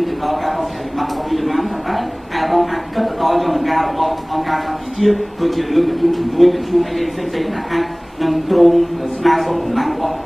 នទៀតដើម្បីឈានទៅដល់ការដោះស្រាយវិបត្តិរបស់វិមានថាតើអារម្មណ៍អាចគិតទៅដល់យន្តការរបស់អង្គការសហប្រជាជាតិដូចជារឿងប្រជុំជំនួយប្រជុំអីផ្សេងផ្សេងថាអាចនឹងក្រុមស្នើសុំកម្លាំងរបស់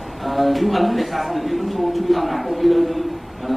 UN ដែលសារសន្តិភាពនឹងចូលជួយអន្តរាគមន៍លើរឿង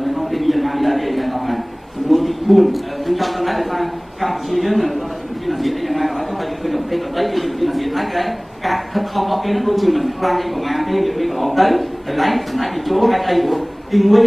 នៅក្នុងទីមានយ៉ាងណាដែរទេតាមណាចំនួនទី4ខ្ញុំចង់ដឹងដែរថាកម្ពុជាយើងនៅក្នុងប្រទេសអាស៊ានយ៉ាងណាក៏ដោយក៏យើងឃើញប្រទេសដទៃគេជាប្រទេសអាស៊ានហើយគេការខិតខំរបស់គេនឹងដូចជាមិនខ្លាំងអីប្រមាណទេវាពេលកន្លងទៅតែឡែកសម្ដេចទៅចូលហេតុអីព្រោះ ទី1ពេល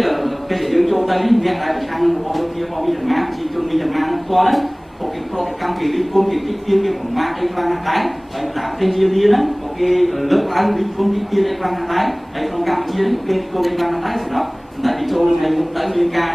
ដែលយើងចូលទៅនេះអ្នកដែលប្រឆាំងរបស់លោកធារបស់មីចំណាជាជនមីចំណាផ្ទាល់ហ្នឹងពួកគេប្រតិកម្មគេរិះគន់គេទីទានគេប្រមាថអីខ្លាំងណាស់ដែរហើយបណ្ដាប្រទេសជាលាហ្នឹងពួកគេលើកឡើងរិះគន់ទីទានអីខ្លាំងណាស់ដែរហើយក្នុងកម្ពុជានេះគេគន់អីខ្លាំងណាស់ដែរសម្រាប់សម្ដេចបញ្ចូលនឹងថ្ងៃមុនទៅមានការ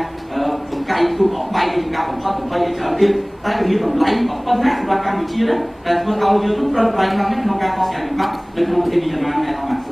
បង្កាយទូអស់បែកនៃការបំផិតបំភ័យអីច្រើនទៀតតែវាមានតម្លៃប៉ុណ្ណាសម្រាប់កម្ពុជាណាតែធ្វើឲ្យយើងនឹងប្រឹងប្រែងខ្លាំងណាស់ក្នុងការកសាងវិបត្តិនៅក្នុងប្រទេសមីយ៉ាន់ម៉ាឯកឧត្តមសូមអរគុណ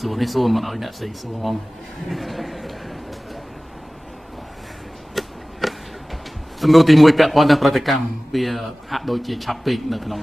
សួរនេះសួរមិនឲ្យអ្នកផ្សេងសួរហ្មងសំណួរទី1ពាក់ព័ន្ធនឹងប្រតិកម្មវាហាក់ដូចជាឆាប់ពេកនៅក្នុង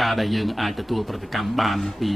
ការដែលយើងអាចទទួលប្រតិកម្មបានពី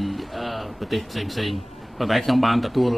ប្រទេសផ្សេងផ្សេងប៉ុន្តែខ្ញុំបានទទួល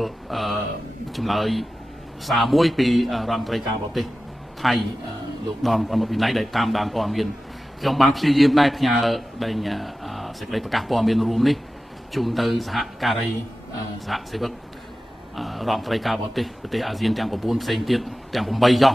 ចម្លើយសារមួយពីរដ្ឋមន្ត្រីការបរទេសថៃលោកដនប្រមុខវិន័យដែលតាមដានព័ត៌មានខ្ញុំបានព្យាយាមដែរផ្ញើដែងសេចក្តីប្រកាសព័ត៌មានរួមនេះជូនទៅសហការី សហសេវករដ្ឋមន្ត្រីការបរទេសប្រទេសអាស៊ានទាំង9ផ្សេងទៀតទាំង8ចោះ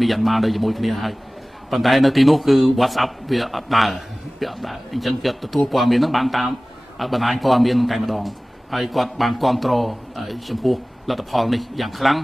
មីយ៉ាន់ម៉ានៅជាមួយគ្នាហើយប៉ុន្តែនៅទីនោះគឺ WhatsApp វាអត់ដើរវាអត់ដើរអញ្ចឹងគាត់ទទួលព័ត៌មានហ្នឹងបានតាមបណ្ដាញព័ត៌មានតែម្ដងហើយគាត់បានគ្រប់គ្រងចំពោះលទ្ធផលនេះយ៉ាងខ្លាំង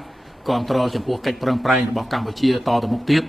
គ្រប់គ្រងចំពោះកិច្ចប្រឹងប្រែងរបស់កម្ពុជាតទៅមុខទៀត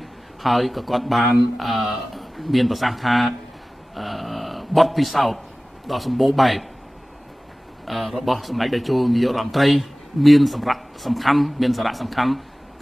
ហើយក៏គាត់បានមានប្រសាសន៍ថាបទពិសោធន៍ដ៏សម្បូរបែប របស់សម្ដេចតេជោនាយករដ្ឋមន្ត្រីមានសម្រាប់សំខាន់មានសារៈសំខាន់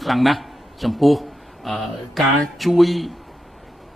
ខ្លាំងណាស់ចំពោះការជួយ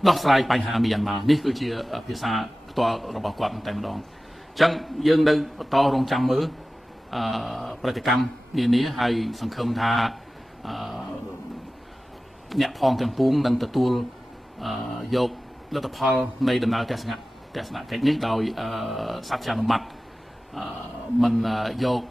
ដោះស្រាយបញ្ហាមីយ៉ាន់ម៉ានេះគឺជាភាសាផ្ទាល់របស់គាត់តែម្ដងអញ្ចឹងយើងនៅបន្តរងចាំមើលអឺប្រតិកម្មនានាហើយសង្ឃឹមថាអឺអ្នកផងទាំងពួងនឹងទទួលអឺយកលទ្ធផលនៃដំណើរទស្សនៈទស្សនកិច្ចនេះដោយសច្ចានុមត្ត មិនយក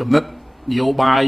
គំនិតនយោបាយ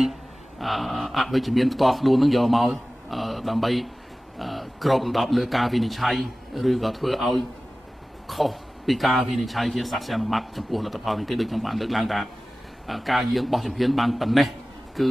អវិជ្ជមានផ្ទាល់ខ្លួននឹងយកមកដើម្បីក្របដណ្ដប់លើការវិនិច្ឆ័យឬក៏ធ្វើឲ្យខុសពីការវិនិច្ឆ័យជាសក្តិអនុម័តចំពោះលទ្ធផលនេះទេដូចខ្ញុំបានលើកឡើងថាការយាងបោះជំហានបានប៉ុណ្ណេះគឺ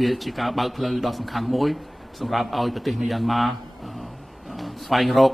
វាជាការបើកផ្លូវដ៏សំខាន់មួយ សម្រាប់ឲ្យប្រទេសមីយ៉ាន់ម៉ាស្វែងរក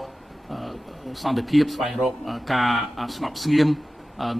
សន្តិភាពស្វែងរកការស្ងប់ស្ងៀម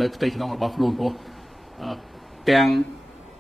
នៅផ្ទៃក្នុងរបស់ខ្លួនព្រោះទាំង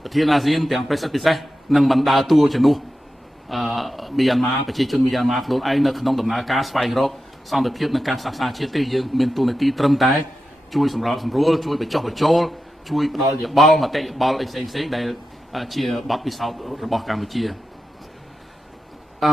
ប្រធានអាស៊ានទាំងប្រេសិតពិសេសនឹងបណ្ដាតួជំនួសអឺមីយ៉ាន់ម៉ាប្រជាជនមីយ៉ាន់ម៉ាខ្លួនឯងនៅក្នុងដំណើរការស្វែងរកសន្តិភាពនិងការសាសនាជាតិទេយើងមានទូនាទីត្រឹមតែជួយសម្របសម្រួលជួយបញ្ចុះបញ្ចូលជួយផ្ដល់យោបល់មតិយោបល់អីផ្សេងផ្សេងដែលជាបទពិសោធន៍របស់កម្ពុជាអឺ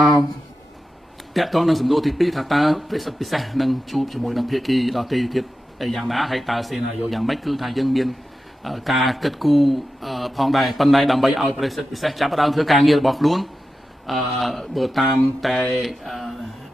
តកតងនឹងសំណួរទី2ថាតើពិសេសពិសេសនឹងជួបជាមួយនឹងភាគីដទៃទៀត យ៉ាងណាហើយតើសេណារីយ៉ូយ៉ាងម៉េចគឺថាយើងមានការគិតគូរផងដែរប៉ុន្តែដើម្បីឲ្យប្រេសិតពិសេសចាប់ផ្ដើមធ្វើការងាររបស់ខ្លួនអឺបើតាមតែ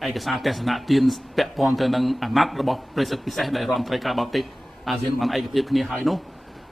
ឯកសារទស្សនៈទានពាក់ព័ន្ធទៅនឹងអាណត្តិរបស់ប្រេសិតពិសេសដែលរដ្ឋមន្ត្រីការបរទេសអាស៊ានបានឯកភាពគ្នាហើយនោះ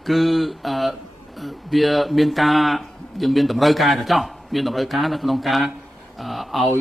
គឺអឺវាមានការយើងមានតម្រូវការទៅចោះមានតម្រូវការនៅក្នុងការឲ្យ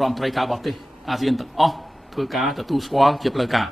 រដ្ឋមន្ត្រីការបរទេសអាស៊ានទាំងអស់ធ្វើការទទួលស្គាល់ជាផ្លូវការ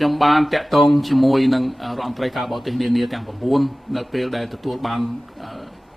ខ្ញុំបានតាក់ទងជាមួយនឹងរដ្ឋមន្ត្រីការបរទេសនានាទាំង9នៅពេលដែលទទួលបាន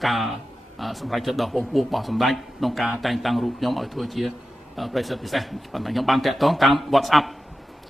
ការសម្រេចចិត្តដ៏ពងពោះរបស់សម្ដេចក្នុងការតែងតាំងរូបខ្ញុំឲ្យធ្វើជាប្រេសិតពិសេសប៉ុន្តែខ្ញុំបានតាក់ទងតាម WhatsApp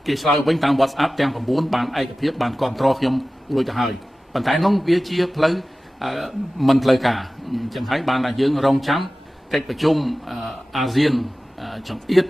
គេឆ្លើយវិញតាម WhatsApp ទាំង9បានឯកភាពបានគ្រប់គ្រងខ្ញុំរួចទៅហើយប៉ុន្តែនោះវាជាផ្លូវមិនផ្លូវការអញ្ចឹងហើយបានតែយើងរងចាំកិច្ចប្រជុំអាស៊ានចង្អៀត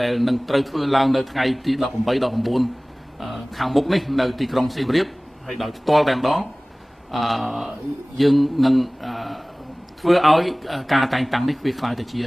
ដែលនឹងត្រូវធ្វើឡើងនៅថ្ងៃទី18 19 ខាងមុខនេះនៅទីក្រុងសៀមរាបហើយដោយផ្ទាល់តែម្ដងអឺយើងនឹងធ្វើឲ្យការតែងតាំងនេះវាคล้ายទៅជា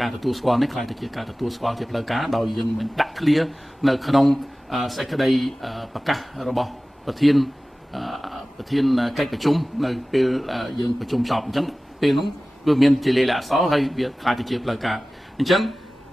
ការទទួលស្គាល់នេះคล้ายទៅជាការទទួលស្គាល់ជាផ្លូវការដោយយើងមិនដាក់ឃ្លានៅក្នុងសេចក្តីប្រកាសរបស់ប្រធានប្រធានកិច្ចប្រជុំនៅពេលយើងប្រជុំចប់អញ្ចឹងពេលនោះវាមានជាលេខអក្សរហើយវាคล้ายទៅជាផ្លូវការអញ្ចឹង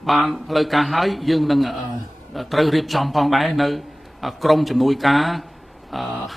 បានផ្លូវការហើយយើងនឹងត្រូវរៀបចំផងដែរនៅ ក្រមជំនួយការ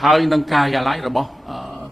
ហើយនឹងការិយាល័យរបស់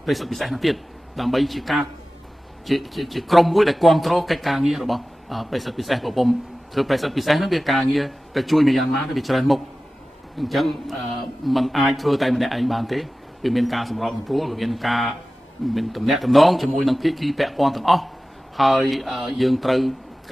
ប្រេសិតពិសេសនោះទៀតដើម្បីជាការជាជាក្រមមួយដែលគ្រប់គ្រងកិច្ចការងាររបស់ប្រេសិតពិសេសប្រពំធ្វើប្រេសិតពិសេសនោះវាការងារទៅជួយមីយ៉ាន់ម៉ាទៅវាច្រើនមុខអញ្ចឹងมันអាចធ្វើតែម្នាក់ឯងបានទេវាមានការសម្របសម្រួលវាមានការមានតំណែងតំណងជាមួយនឹងភាគីពាក់ព័ន្ធទាំងអស់ហើយយើងត្រូវ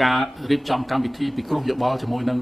ការរៀបចំកម្មវិធីពិគ្រោះយោបល់ជាមួយនឹង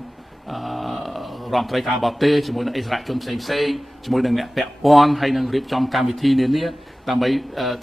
រដ្ឋមន្ត្រីការបរទេសជាមួយនឹងអិសរាជជនផ្សេងផ្សេងជាមួយនឹងអ្នកពាក់ព័ន្ធហើយនឹងរៀបចំកម្មវិធីនានាដើម្បី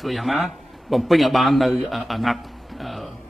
ធ្វើយ៉ាងណាបំពេញឲ្យបាននៅអាណត្តិ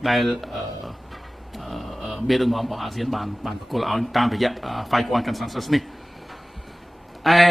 ដែលមានរងមរបស់អាស៊ានបានបានប្រគល់ឲ្យតាមរយៈ5 point consensus នេះឯ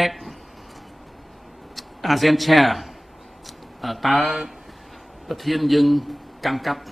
អាស៊ាន chair តើប្រធានយើងកាន់កាប់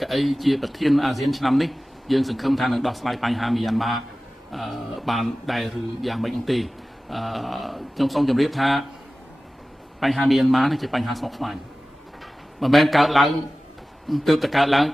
កៅអីជាប្រធានអាស៊ានឆ្នាំនេះ យើងសង្ឃឹមថានឹងដោះស្រាយបញ្ហាមីយ៉ាន់ម៉ាបានដែរឬយ៉ាងម៉េចនោះទេអឺខ្ញុំសូមជម្រាបថាបញ្ហាមីយ៉ាន់ម៉ានេះជាបញ្ហាស្មុគស្មាញមិនមែនកើតឡើងទើបតែកើតឡើង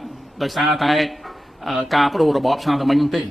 ដោយសារតែការបដូររបបឆ្នាំតែមិញនោះទេ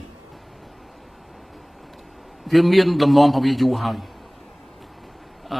វាមានលំនាំរបស់វាយូរហើយអឺ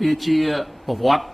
វាជាប្រវត្តិ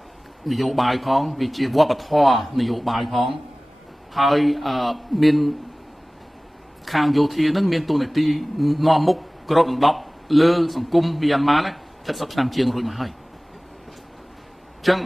នយោបាយផងវាជាវប្បធម៌នយោបាយផង ហើយមានខាងយោធានឹងមានទូនាទីនាំមុខក្របដណ្ដប់លើសង្គមមីយ៉ាន់ម៉ាណា70ឆ្នាំជាងរួចមកហើយអញ្ចឹង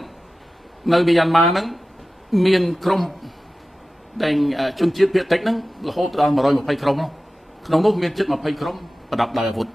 នៅមីយ៉ាន់ម៉ាហ្នឹងមានក្រុមដែលជនជាតិភាគតិចហ្នឹងរហូតដល់120ក្រុមនោះក្នុងនោះមានជិត20ក្រុមប្រដាប់ដោយអាវុធ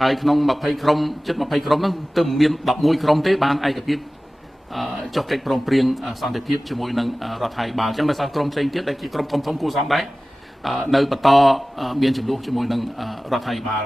ហើយក្នុង20ក្រុមជិត20ក្រុមហ្នឹងទើបមាន11ក្រុមទេបានឯកភាព ចុះកិច្ចព្រមព្រៀងសន្តិភាពជាមួយនឹងរដ្ឋាភិបាលអញ្ចឹងដោយសារក្រុមផ្សេងទៀតដែលជាក្រុមធំធំគួរសមដែរនៅបន្តមានចំនួនជាមួយនឹងរដ្ឋាភិបាល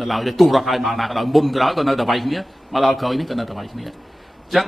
នៅឡើយទោះរដ្ឋាភិបាលណាក៏ដោយមុនក៏ដោយក៏នៅតែវាយគ្នាមកដល់ក្រោយនេះក៏នៅតែវាយគ្នាអញ្ចឹង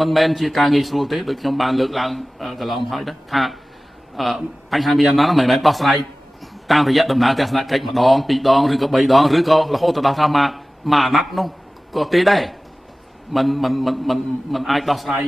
មិនមែនជាការងាយស្រួលទេដូចខ្ញុំបានលើកឡើងកន្លងហើយដែរថាបញ្ហាមីយ៉ាន់ម៉ាមិនមែនដោះស្រាយតាមរយៈដំណើរទស្សនកិច្ចម្ដងពីរដងឬក៏បីដងឬក៏រហូតទៅដល់ថាមកមកអាណត្តិនោះក៏ទេដែរ มันมันมันมันมันអាចដោះស្រាយ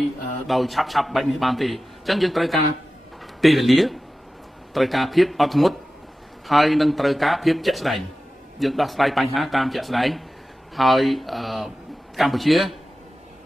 ដោយឆាប់ឆាប់បែបនេះបានទេអញ្ចឹងយើងត្រូវការពេលវេលាត្រូវការភាពអត់ធ្មត់ហើយនឹងត្រូវការភាពជាក់ស្ដែងយើងដោះស្រាយបញ្ហាតាមជាក់ស្ដែងហើយកម្ពុជា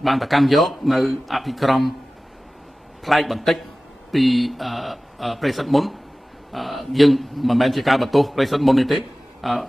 បានប្រកាន់យកនៅអភិក្រមផ្លែកបន្តិចពីប្រិសិទ្ធមុនយើងមិនមែនជាការបន្ទោសប្រិសិទ្ធមុននេះទេ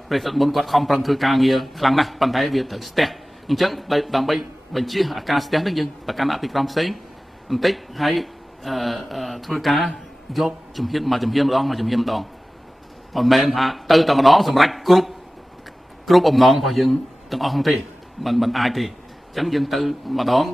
ប្រិសិទ្ធមុនគាត់ខំប្រឹងធ្វើការងារខ្លាំងណាស់ប៉ុន្តែវាត្រូវស្ទះអញ្ចឹងដើម្បី បញ្ជាអាការស្ទះនេះយើងប្រកាន់អភិក្រមផ្សេងបន្តិចហើយធ្វើការយកជំហានមកជំហានម្ដងមកជំហានម្ដង មិនមែនថាទៅតែម្ដងសម្រាប់គ្រប់គ្រប់អំណងរបស់យើងទាំងអស់ទេมันมันអាចទេអញ្ចឹងយើងទៅម្ដង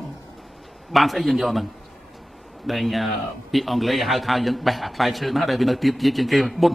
បានស្អីយើងយកហ្នឹងដែលពាក្យអង់គ្លេសហៅថាយើងបេះអាផ្លែឈើណាដែលវានៅទៀបទៀបជាងគេមុន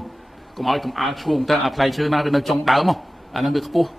កុំឲ្យកំអាលឈួងទៅអាផ្លែឈើណាវានៅចុងដើមមកអាហ្នឹងវាខ្ពស់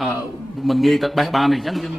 អឺមិនងាយទៅបេះបានទេអញ្ចឹងយើង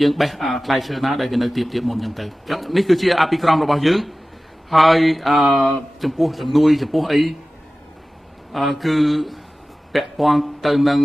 យើងបេះអាផ្លែឈើណាដែលវានៅទៀបទៀបមុនអញ្ចឹងទៅអញ្ចឹងនេះគឺជាអភិក្រមរបស់យើងហើយអឺចំពោះជំនួយចំពោះអីអឺគឺពាក់ព័ន្ធទៅនឹង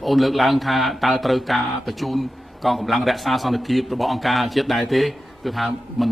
បងអូនលើកឡើងថាតើត្រូវការបញ្ជូនកងកម្លាំងរក្សាសន្តិភាពរបស់អង្គការជាតិដែរទេគឺថាมัน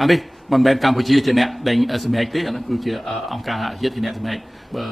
អានេះមិនមែនកម្ពុជាជាអ្នកដេញសម្រេចទេអានោះគឺជាអង្គការជាតិជាអ្នកសម្រេចបើ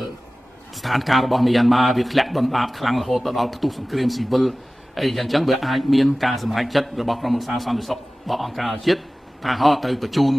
ស្ថានភាពរបស់មីយ៉ាន់ម៉ាវាធ្លាក់ដុនដាបខ្លាំងរហូតដល់ផ្ទុះសង្គ្រាមស៊ីវិល អីយ៉ាងចឹងវាអាចមានការសម្រេចចិត្តរបស់ក្រុមរក្សាសន្តិសុខរបស់អង្គការជាតិថាហោះទៅបញ្ជូន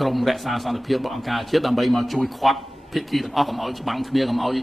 ក្រមរក្សាសន្តិភាពរបស់អង្គការជាតិដើម្បីមកជួយខាត់ភាគីទាំងអស់កុំឲ្យច្បាំងគ្នាកុំឲ្យ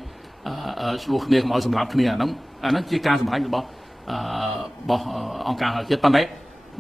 ឆ្លោះគ្នាកុំឲ្យសម្លាប់គ្នាអាហ្នឹងអាហ្នឹងជាការសម្រេចរបស់របស់អង្គការជាតិប៉ុន្តែ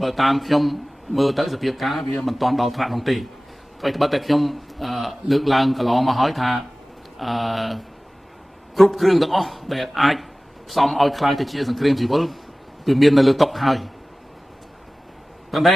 បើតាមខ្ញុំមើលទៅសភាពការវាមិនទាន់ដល់ថ្នាក់នោះទេអ្វីត្បិតតែខ្ញុំលើកឡើងកន្លងមកហើយថាអឺគ្រប់គ្រឿងទាំងអស់ដែលអាច ផ្សំឲ្យខ្លាយទៅជាសង្គ្រាមស៊ីវិលវាមាននៅលើតុហើយប៉ុន្តែ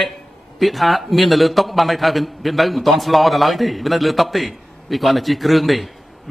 ពាក្យថាមាននៅលើតុបានន័យថាវានៅមិនទាន់ស្លដល់ឡើយទេវានៅលើតុទេវាគ្រាន់តែជាគ្រឿងទេ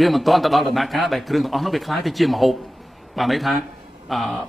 វាមិនទាន់ទៅដល់ដំណាក់កាលដែលគ្រឿងទាំងអស់នោះវាខ្លាយទៅជាម្ហូបបានន័យថា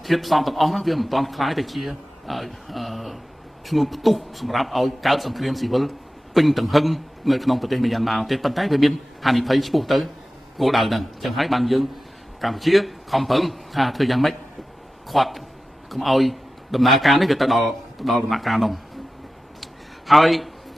ធាតុផ្សំទាំងអស់នោះវាមិនទាន់ខ្លាយទៅជាឈ្នួលផ្ទុះសម្រាប់ឲ្យកើតសង្គ្រាមស៊ីវិលពេញទាំងហឹងនៅក្នុងប្រទេសមីយ៉ាន់ម៉ាទេប៉ុន្តែវាមានហានិភ័យឆ្ពោះទៅគោលដៅហ្នឹងអញ្ចឹងហើយបានយើង កម្ពុជាខំប្រឹងថាធ្វើយ៉ាងម៉េចខាត់កុំឲ្យដំណើរការនេះវាទៅដល់ដល់ដំណាក់កាលនោះហើយ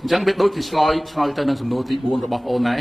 អញ្ចឹងវាដូចជាឆ្លើយឆ្លើយទៅនឹងសំណួរទី4របស់អូនដែរ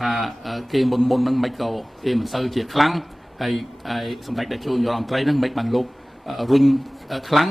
ថាគេមុនមុនហ្នឹងមិនក៏គេមិនសូវជាខ្លាំងហើយហើយសម្ដេចតេជោនាយរដ្ឋមន្ត្រីហ្នឹងមិនបានលោករុញខ្លាំង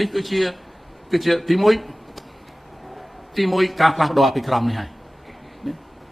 នេះគឺជាគឺជាទី1ទី1ការផ្លាស់ប្ដូរអភិក្រមនេះហើយ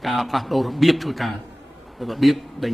ការផ្លាស់ប្ដូររបៀបធ្វើការ របៀបដែល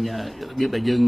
របៀបដែលយើង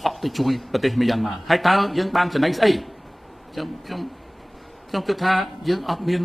ហក់ទៅជួយប្រទេសមីយ៉ាន់ម៉ាហើយតើយើងបានចំណេញស្អីខ្ញុំខ្ញុំខ្ញុំគិតថាយើងអត់មាន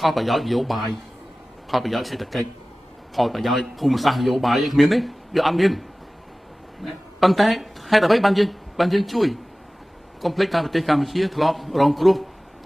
ផលប្រយោជន៍នយោបាយផលប្រយោជន៍សេដ្ឋកិច្ចផលប្រយោជន៍ភូមិសាស្ត្រនយោបាយអីគ្មានទេវាអត់មានប៉ុន្តែហេតុអ្វីបានយើងបានយើងជួយកុំភ្លេចថាប្រទេសកម្ពុជាធ្លាប់រងគ្រោះ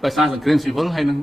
ដោយសារសង្គ្រាមស៊ីវិលហើយនឹង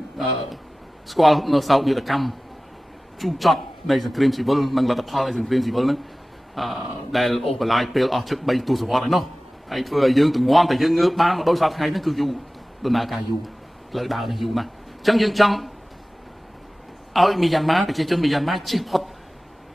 ស្គាល់នៅសោកនាដកម្មជូរចត់នៃសង្គ្រាមស៊ីវិលនិងលទ្ធផលនៃសង្គ្រាមស៊ីវិលហ្នឹងអឺ ដែលអូបឡាយពេលអស់ជិត3ទសវត្សរ៍ឯណោះហើយធ្វើឲ្យយើងទងន់តែយើងងើបបានមកដោយសារថ្ងៃហ្នឹងគឺយូរដំណើរការយូរផ្លូវដើរនេះយូរណាស់អញ្ចឹងយើងចង់ឲ្យមីយ៉ាន់ម៉ាប្រជាជនមីយ៉ាន់ម៉ាជិះផុត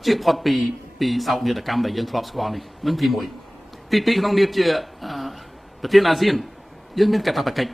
ជិះផុតពីពីសោកនាដកម្មដែលយើងធ្លាប់ស្គាល់នេះនឹងទី1ទី2ក្នុងនាមជាប្រធានអាស៊ានយើងមានកាតព្វកិច្ច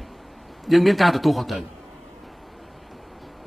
យើងមានការទទួលខុសត្រូវ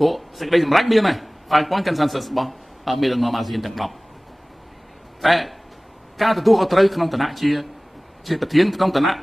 ពួកសេចក្តីសម្រេចមានហើយ five point consensus របស់មេដឹកនាំអាស៊ានទាំង10 តែការទទួលខុសត្រូវក្នុងឋានៈជា ជាប្រធានក្នុងឋានៈ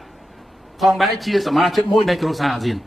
ផងដែរជាសមាជិកមួយនៃគ្រួសារអាស៊ាន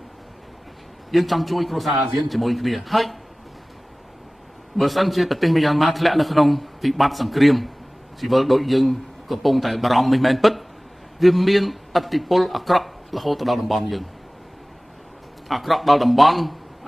យើងចង់ជួយគ្រួសារអាស៊ានជាមួយគ្នាហើយបើសិនជាប្រទេសមីយ៉ាន់ម៉ាធ្លាក់នៅក្នុងវិបត្តិសង្គ្រាមស៊ីវិលដូចយើងកំពុងតែបារម្ភនេះមែនពិតវាមានអតិពលអាក្រក់រហូតទៅដល់តំបន់យើងអាក្រក់ដល់តំបន់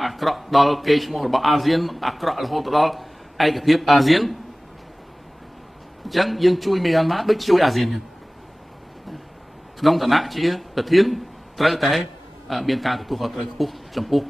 អាក្រក់ដល់កេរ្តិ៍ឈ្មោះរបស់អាស៊ានអាក្រក់រហូតដល់ឯកភាពអាស៊ាន អញ្ចឹងយើងជួយមីយ៉ាន់ម៉ាដូចជួយអាស៊ានហ្នឹងក្នុងឋានៈជាប្រធានត្រូវតែមានការទទួលខុសត្រូវខ្ពស់ចំពោះ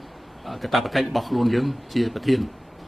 កាតព្វកិច្ចរបស់ខ្លួនយើងជាប្រធាន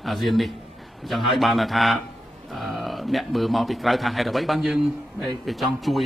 អាស៊ាននេះអញ្ចឹងហើយបានថាអ្នកមើលមកពីក្រៅថាហេតុអ្វីបានយើងគេចង់ជួយ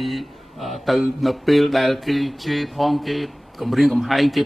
ទៅនៅពេលដែលគេជេរផងគេគម្រាមកំហែងគេ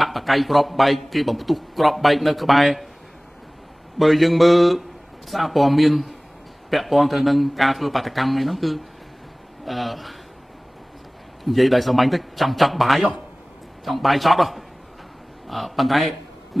ដាក់បកាយក្របបែកគេបំផ្ទុះក្របបែកនៅក្បែរបើយើងមើលសារព័ត៌មាន ពាក់ព័ន្ធទៅនឹងការធ្វើបាតកម្មអីហ្នឹងគឺអឺនិយាយដោយសាមញ្ញទៅចង់ចត់បាយហ៎ចង់បាយចត់ហ៎ប៉ុន្តែ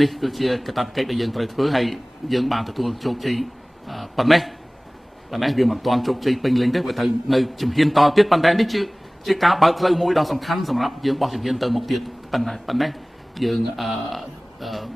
នេះគឺជាកតាបកិច្ចដែលយើងត្រូវធ្វើហើយយើងបានទទួលជោគជ័យប៉ុណ្ណេះប៉ុណ្ណេះវាមិនទាន់ជោគជ័យពេញលេញទេវាត្រូវនៅជំហានតទៀតប៉ុន្តែនេះជាជាការបើកផ្លូវមួយដ៏សំខាន់សម្រាប់យើងបោះជំហានទៅមុខទៀតប៉ុន្តែប៉ុណ្ណេះយើងអឺ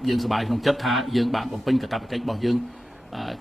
យើងសប្បាយក្នុងចិត្តថាយើងបានបំពេញកាតព្វកិច្ចរបស់យើង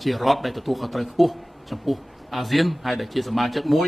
ជារដ្ឋដែលទទួលខុសត្រូវខ្ពស់ ចំពោះអាស៊ានហើយដែលជាសមាជិកមួយ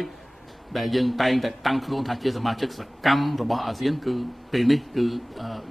ដែលយើងតែងតែតាំងខ្លួនថាជាសមាជិកសកម្មរបស់អាស៊ាន គឺពេលនេះគឺ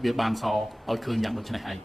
វាបានសឲ្យឃើញយ៉ាងដូចនេះឯង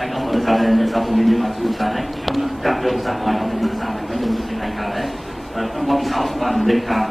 ឯកអង្គរដ្ឋាភិបាលរបស់ពលរដ្ឋមកជួបច្រើនហើយខ្ញុំចាប់យកសាររបស់អង្គរដ្ឋាភិបាលខ្ញុំទៅឯកការដែរតែខ្ញុំមកពិសោធន៍បានលេខការ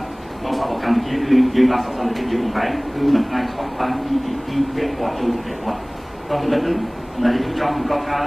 យើងបានសន្តិភាពយើងបង្ហាញគឺមិនអាចខ្វះបានពីទីទីពាក់ព័ន្ធចូលពាក់ព័ន្ធក៏ចំណុចនេះសម្រាប់ទីចង់ប្រកបថា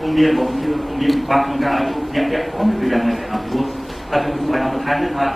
គំនាបរបស់យើងគំនាបបាក់ក្នុងការឲ្យអ្នកពាក់ព័ន្ធគឺយ៉ាងណាដែរព្រោះតែខ្ញុំគួរឲ្យបន្ថែមនេះថា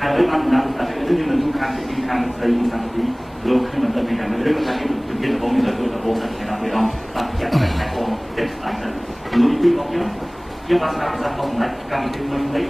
ហើយបានដំណើរតែគឺយើងមិនទូខាងទីខាងស្រីសន្តិលោកខ្ញុំមិនដឹងថាមិនឬក៏ថាគេជំនាញរបស់មានទទួលដំបូងតែគេដល់វាដល់តាក់ចាក់តែខែផងទេស្ដាយទៅមួយទីរបស់ខ្ញុំខ្ញុំបានស្ដាប់ប្រសាសន៍របស់សម្ដេចកម្មវិធីមួយមួយ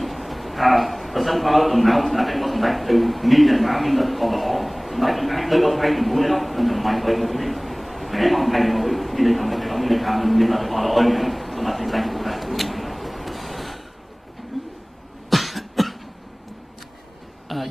ថា ប្រសិនបើដំណើរស្ដាប់តែរបស់សម្ដេចទៅមានយ៉ាងណាមានលទ្ធផលល្អសម្ដេចនឹងអាចលើកអត់ថ្ងៃ9នោះនឹងចំណាយទៅមួយនេះតែមកថ្ងៃនេះមានន័យថាមានន័យថាមានលទ្ធផលល្អយ៉ាងសម្ដេចតែគូដែរ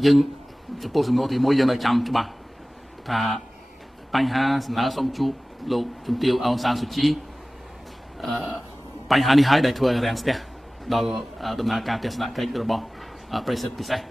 យើងចំពោះសំណួរទី1យើងនៅចាំច្បាស់ថាបញ្ហាសំណើសុំជួបលោកជំទាវអោនសានសុជីអឺបញ្ហានេះហើយដែលធ្វើឲ្យរាំងស្ទះដល់ដំណើរការទស្សនកិច្ចរបស់ ប្រិសិទ្ធពិសេស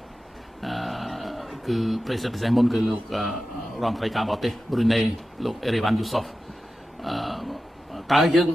អឺគឺប្រិសិទ្ធពិសេសមុនគឺលោករដ្ឋមន្ត្រីការបរទេសប៊្រូណេលោកអេរីវ៉ាន់យូសុហ្វអឺតើយើង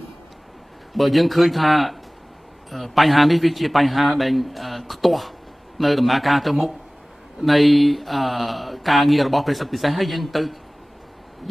បើយើងឃើញថាបញ្ហានេះវាជាបញ្ហាដែលខ្ទាស់នៅដំណើរការទៅមុខនៃការងាររបស់ប្រសិទ្ធពិសេសហើយយើងទៅ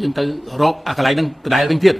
យើងទៅរកអាកន្លែងហ្នឹងដដែលវិញទៀត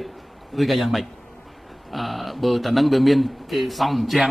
ឬក៏យ៉ាងម៉េចអឺ បើតនឹងវាមានគេសង់អញ្ចឹង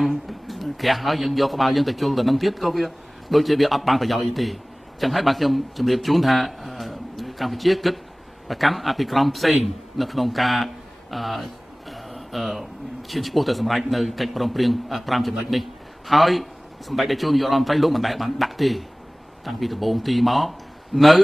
ក្រាស់ហើយយើងយកក្បាលយើងទៅជុលតនឹងទៀតក៏វាដូចជាវាអត់បានប្រយោជន៍អីទេអញ្ចឹងហើយបាទខ្ញុំជម្រាបជូនថាកម្ពុជាគិតប្រកាន់អភិក្រមផ្សេង នៅក្នុងការអឺឈានឆ្ពោះទៅសម្រេចនៅកិច្ចព្រមព្រៀង5ចំណុចនេះហើយសម្ដេចតេជោនាយករដ្ឋមន្ត្រីលោកមិនដែលបានដាក់ទេ តាំងពីដំបូងទីមកនៅ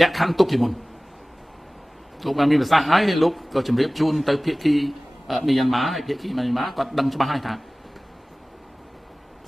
លក្ខខណ្ឌទុកជាមុនលោកបានមានប្រសាសន៍ហើយលោកក៏ជម្រាបជូនទៅភាគី មីយ៉ាន់ម៉ាហើយភាគីមីយ៉ាន់ម៉ាគាត់ដឹងច្បាស់ហើយថា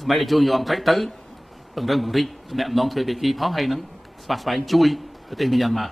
សម្រាប់ជួនយកអមត្រីទៅពង្រឹងពង្រីកតំណែងធ្វើភាគីផងហើយនឹងស្វាស្វែងជួយប្រទេសមីយ៉ាន់ម៉ា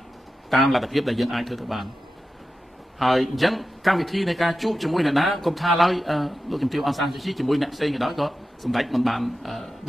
តាមលទ្ធភាពដែលយើងអាចធ្វើទៅបានហើយអញ្ចឹងកម្មវិធីនៃការជួបជាមួយអ្នកណាកុំថាឡើយលោកជំទាវអង្សានសុជីជាមួយអ្នកផ្សេងក៏ដោយក៏សម្ដេចមិនបាន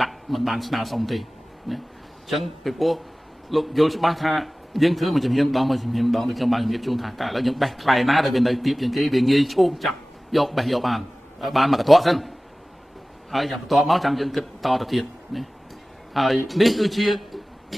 ដាក់មិនបានស្នើសុំទេណាអញ្ចឹងពីព្រោះលោកយល់ច្បាស់ថា យើងធ្វើមួយជំនាញម្ដងមួយជំនាញម្ដងដូចខ្ញុំបានជំរាបជូនថាតើឥឡូវយើងបេះផ្លែណាដែលវានៅទៀបជាងគេវាងាយឈោងចាប់យកបេះយកបានបានមកកន្ទាក់សិនហើយចាំបន្ទាប់មកចាំយើងគិតតទៅទៀតនេះហើយនេះគឺជា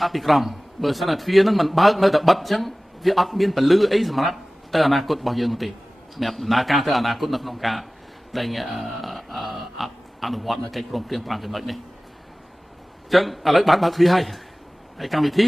អភិក្រមបើសិនតែទ្វារហ្នឹងមិនបើកនៅតែបិទអញ្ចឹងវាអត់មានពលឺអីសម្រាប់ទៅអនាគតរបស់យើងទេសម្រាប់ដំណើរការទៅអនាគតនៅក្នុងការដែលអនុវត្តនៅកិច្ចព្រមព្រៀង5ចំណុចនេះអញ្ចឹងឥឡូវបានបើកទ្វារហើយហើយកម្មវិធី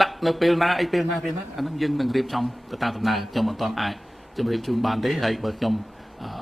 ដាក់នៅពេលណាអីពេលណាពេលណាអាហ្នឹងយើងនឹងរៀបចំទៅតាមដំណើរខ្ញុំមិនទាន់អាចជម្រាបជូនបានទេហើយបើខ្ញុំ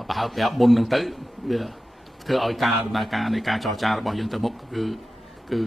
ប្រហែលប្រាប់មុនហ្នឹងទៅវាធ្វើឲ្យការដំណើរការនៃការចរចារបស់យើងទៅមុខគឺគឺ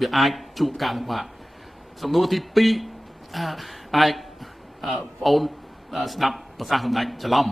វាអាចជួបការលំបាកសំណួរទី2អាចបងអូនស្ដាប់ប្រសាសន៍សម្ដេចច្រឡំ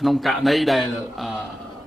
ក្នុងករណីដែល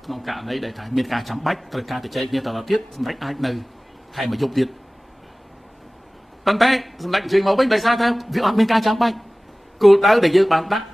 ក្នុងករណីដែលថាមានការចាំបាច់ត្រូវការទៅចែកគ្នាតទៅទៀតសម្ដេចអាចនៅថែមមួយយប់ទៀត ប៉ុន្តែសម្ដេចអញ្ជើញមកវិញដោយសារថាវាអត់មានការចាំបាច់គោលដៅដែលយើងបានដាក់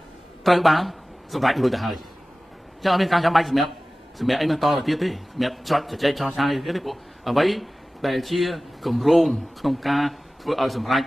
ត្រូវបានសម្រេចរួចទៅហើយចឹងអត់មានការចាំបាច់សម្រាប់សម្រាប់អីនឹងតទៅទៀតទេសម្រាប់ចត់ចែកចោះឆាយទៀតទេព្រោះអ្វីដែលជាគម្រោងក្នុងការធ្វើឲ្យសម្រេច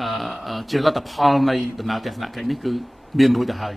អឺជាលទ្ធផលនៃដំណើរទស្សនកិច្ចនេះគឺមានរួចទៅហើយ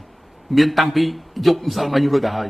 មានតាំងពីយប់ម្សិលមិញរួចទៅហើយ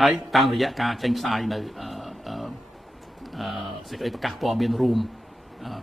ហើយតាមរយៈការចេញផ្សាយនៅអឺអឺសេចក្តីប្រកាសព័ត៌មានរួម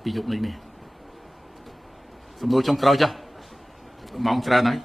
ពីយុគនេះនេះ សំណួរចុងក្រោយចាស់ម៉ោងច្រើនហើយ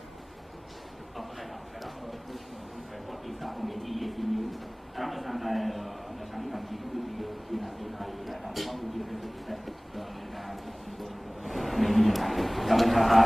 កម្មថា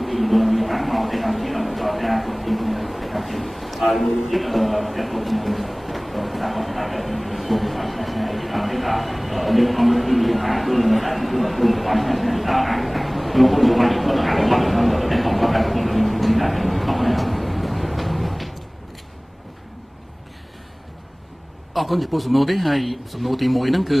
គុណចំពោះសំណួរនេះហើយសំណួរទី1ហ្នឹងគឺ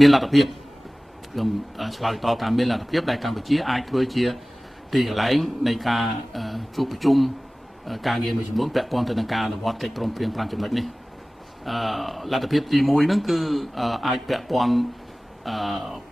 មានលទ្ធភាពខ្ញុំឆ្លើយតបថាមានលទ្ធភាពដែលកម្ពុជាអាចធ្វើជាទីកន្លែងនៃការជួបប្រជុំការងារមួយចំនួនពាក់ព័ន្ធទៅនឹងការអនុវត្តកិច្ចព្រមព្រៀង5ចំណុចនេះអឺលទ្ធភាពទី1ហ្នឹងគឺអាចពាក់ព័ន្ធអឺ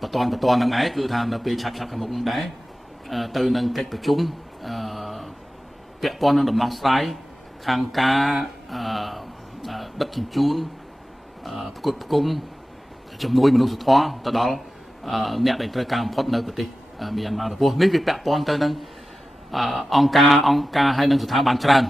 បតនបតនហ្នឹងឯងគឺថានៅពេលឆាប់ឆាប់ខាងមុខហ្នឹងដែរអឺទៅនឹងកិច្ចប្រជុំអឺពាក់ព័ន្ធនឹងដំណោះស្រាយខាងការអឺ ដឹកជញ្ជូនអឺផ្គត់ផ្គង់ជំនួយមនុស្សធម៌ទៅដល់អ្នកដែលត្រូវការបំផុតនៅប្រទេសមីយ៉ាន់ម៉ាទៅពោះនេះវាពាក់ព័ន្ធទៅនឹងអង្គការអង្គការហើយនឹងស្ថាប័នច្រើន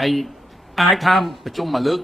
ហើយអាចថាប្រជុំមួយលើក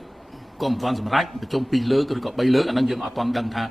ក៏មិនទាន់សម្រេចប្រជុំពីរលើកឬក៏3លើកអានឹងយើងអត់ទាន់ដឹងថា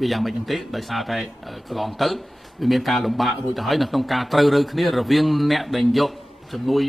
វាយ៉ាងម៉េចហ្នឹងទេដោយសារតែកន្លងទៅវាមានការលំបាករួចទៅហើយនៅក្នុងការត្រូវរើគ្នារវាងអ្នកដែលយកជំនួយ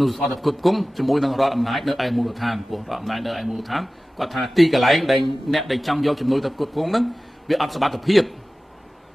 នោះសតផ្គត់ផ្គង់ជាមួយនឹងរដ្ឋអំណាចនៅឯមូលដ្ឋានព្រោះរដ្ឋអំណាចនៅឯមូលដ្ឋានគាត់ថាទីកន្លែងដែលអ្នកដែលចង់យកជំនួយទៅផ្គត់ផ្គង់ហ្នឹងវាអត់សមត្ថភាព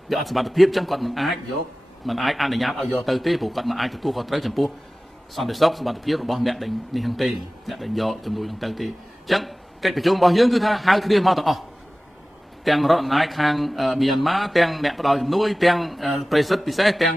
វាអត់សមត្ថភាពអញ្ចឹងគាត់មិនអាចយកមិនអាចអនុញ្ញាតឲ្យយកទៅទេព្រោះគាត់មិនអាចទទួលខុសត្រូវចំពោះសន្តិសុខសមត្ថភាពរបស់អ្នកដែលនេះហ្នឹងទេអ្នកដែលយកជំនួយហ្នឹងទៅទេអញ្ចឹងកិច្ចប្រជុំរបស់យើងគឺថាហៅគ្នាមកទាំងអស់ទាំងរដ្ឋអំណាចខាងមីយ៉ាន់ម៉ាទាំងអ្នកផ្ដល់ជំនួយទាំងប្រេសិតពិសេសទាំង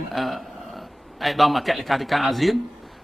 អេដាមអគ្គលេខាធិការអាស៊ាន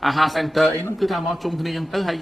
អាហារ center អីហ្នឹងគឺថាមកជុំគ្នាអញ្ចឹងទៅហើយ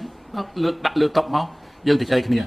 លើកដាក់លើតុមកយើងទៅចែកគ្នា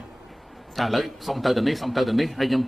តែឥឡូវសុំទៅទៅនេះសុំទៅទៅនេះហើយខ្ញុំ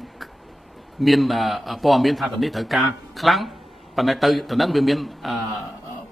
មានព័ត៌មានថាទៅនេះត្រូវការខ្លាំងប៉ុន្តែទៅទៅនឹងវាមាន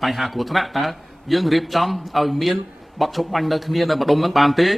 បញ្ហាគ្រោះថ្នាក់តើយើងរៀបចំឲ្យមានបត់ឈប់បាញ់នៅគ្នានៅម្ដុំហ្នឹងបានទេ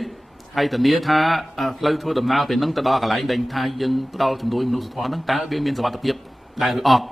ហើយធានាថាផ្លូវធ្វើដំណើរពេលហ្នឹងទៅដល់កន្លែងដែលថាយើងផ្ដល់ជំនួយមនុស្សធម៌ហ្នឹងតើវាមានសុវត្ថិភាពដែរឬអត់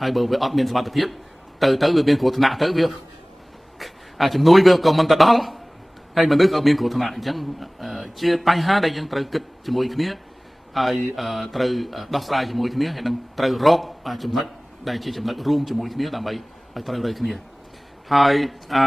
ហើយបើវាអត់មានសុវត្ថិភាពទៅទៅវាមានគ្រោះថ្នាក់ទៅវា អាជំនួយវាក៏មិនទៅដល់ហើយមនុស្សក៏មានគ្រោះថ្នាក់អញ្ចឹងជាបញ្ហាដែលយើងត្រូវគិតជាមួយគ្នាហើយត្រូវដោះស្រាយជាមួយគ្នាហើយនឹងត្រូវរកចំណុចដែលជាចំណុចរួមជាមួយគ្នាដើម្បីឲ្យត្រូវរើគ្នាហើយអឺ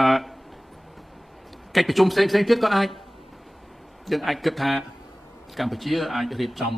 កិច្ចប្រជុំផ្សេងផ្សេងទៀតក៏អាចយើងអាចគិតថាកម្ពុជាអាចរៀបចំ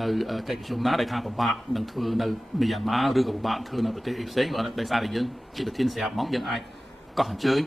នៅកិច្ចប្រជុំណាដែលថាពិបាកនឹងធ្វើនៅមីយ៉ាន់ម៉ាឬក៏ពិបាកធ្វើនៅប្រទេសផ្សេងក៏ដោយសារតែយើងជាប្រធានស្រាប់ហ្មងយើងអាច កោះអញ្ជើញ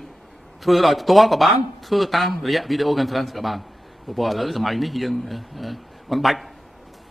ធ្វើដោយផ្ទាល់ក៏បានធ្វើតាមរយៈ video conference ក៏បានព្រោះឥឡូវសម័យនេះយើងមិនបាច់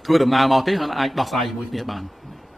ធ្វើដំណើរមកទេហើយអាចដោះស្រាយជាមួយគ្នាបាន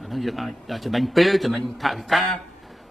អាហ្នឹងយើងអាចចំណេញពេលចំណេញថវិកា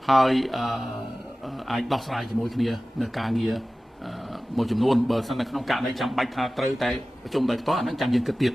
ហើយអាចដោះស្រាយជាមួយគ្នានៅការងារមួយចំនួនបើសិននៅក្នុងករណីចាំបាច់ថាត្រូវតែប្រជុំដោយផ្ទាល់អាហ្នឹងចាំយើងគិតទៀត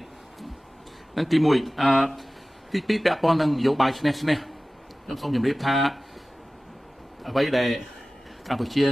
ហ្នឹងទី1អឺទី2ពាក់ព័ន្ធនឹងនយោបាយឈ្នះឈ្នះខ្ញុំសូមជម្រាបថាអ្វីដែល កម្ពុជា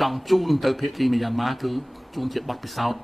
ចង់ជូនទៅភាគីមីយ៉ាន់ម៉ាគឺជូនជាបទពិសោធន៍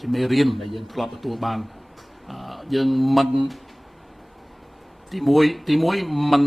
ជាមេរៀនដែលយើងធ្លាប់ទទួលបានយើងមិនទី1ទី1មិន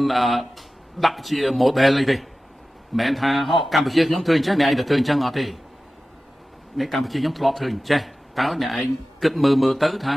ដាក់ជា model អីទេមិនមែនថាហោកម្ពុជាខ្ញុំធ្វើអញ្ចឹងអ្នកឯងទៅធ្វើអញ្ចឹងអត់ទេអ្នកកម្ពុជាខ្ញុំធ្លាប់ធ្វើអញ្ចេះតើអ្នកឯងគិតមើលមើលទៅថា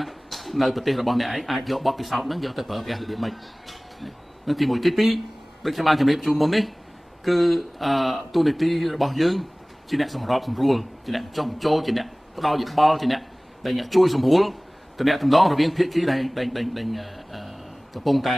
នៅប្រទេសរបស់អ្នកឯងអាចយកបទពិសោធន៍ហ្នឹងយកទៅប្រើប្រាស់របៀបម៉េចនឹងទី1ទី2ដូចខ្ញុំបានជម្រាបជូនមុននេះ គឺអឺទូនីតិរបស់យើងជាអ្នកសម្របសម្រួលជាអ្នកចុះបញ្ចូលជាអ្នកផ្ដល់យោបល់ជាអ្នកដែលជួយសម្រួលតំណែងតំណងរវាងភាគីដែលដែលដែលកំពុងតែ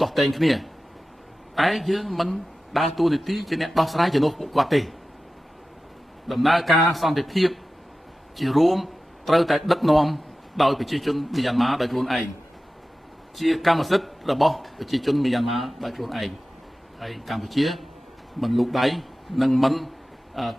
តោះតែងគ្នាតែយើងមិនដើរតួនាទីជាអ្នកដោះស្រាយជំនួសពួកគាត់ទេដំណើរការសន្តិភាពជារួមត្រូវតែដឹកនាំដោយប្រជាជនមីយ៉ាន់ម៉ាដោយខ្លួនឯងជាកម្មសិទ្ធិរបស់ប្រជាជនមីយ៉ាន់ម៉ាដោយខ្លួនឯងហើយកម្ពុជា មិនលូកដៃនិងមិន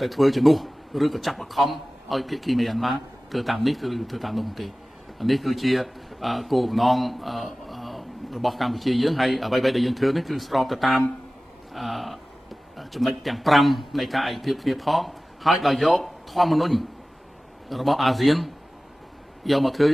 ទៅធ្វើជំនួសឬក៏ចាប់បង្ខំឲ្យភាគីមីយ៉ាន់ម៉ាធ្វើតាមនេះឬធ្វើតាមនោះទេនេះគឺជាគោលបំណងរបស់កម្ពុជាយើងហើយអ្វីៗដែលយើងធ្វើនេះគឺស្របទៅតាមចំណុចទាំង5នៃការឯកភាពគ្នាផងហើយដោយយកធម្មនុញ្ញរបស់អាស៊ានយកមកធ្វើ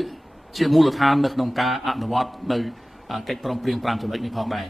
ជាមូលដ្ឋាននៅក្នុងការអនុវត្តនៅកិច្ចព្រមព្រៀង5ចំណុចនេះផងដែរ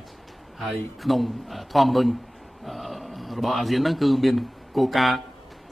ហើយក្នុងធម្មនុញ្ញ របស់អាស៊ានហ្នឹងគឺមានគោលការណ៍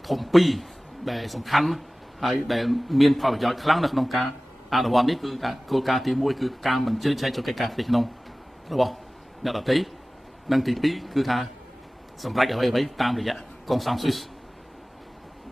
ធំ2ដែលសំខាន់ហើយដែលមានផលប្រយោជន៍ខ្លាំងនៅក្នុងការអនុវត្តនេះគឺការគោលការណ៍ទី1គឺការមិនជ្រៀតជ្រែកចូលកិច្ចការផ្ទៃក្នុងរបស់អ្នកដទៃនិងទី2គឺថាសម្រេចអ្វីអ្វីតាមរយៈកុងសំស៊ុស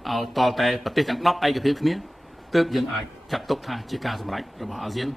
ឲ្យតលតែប្រទេសទាំង10ឯកភាពគ្នាទើបយើងអាចចាត់ទុកថាជាការសម្រេចរបស់អាស៊ាន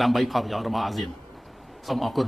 ដើម្បីផលប្រយោជន៍របស់អាស៊ានសូមអរគុណ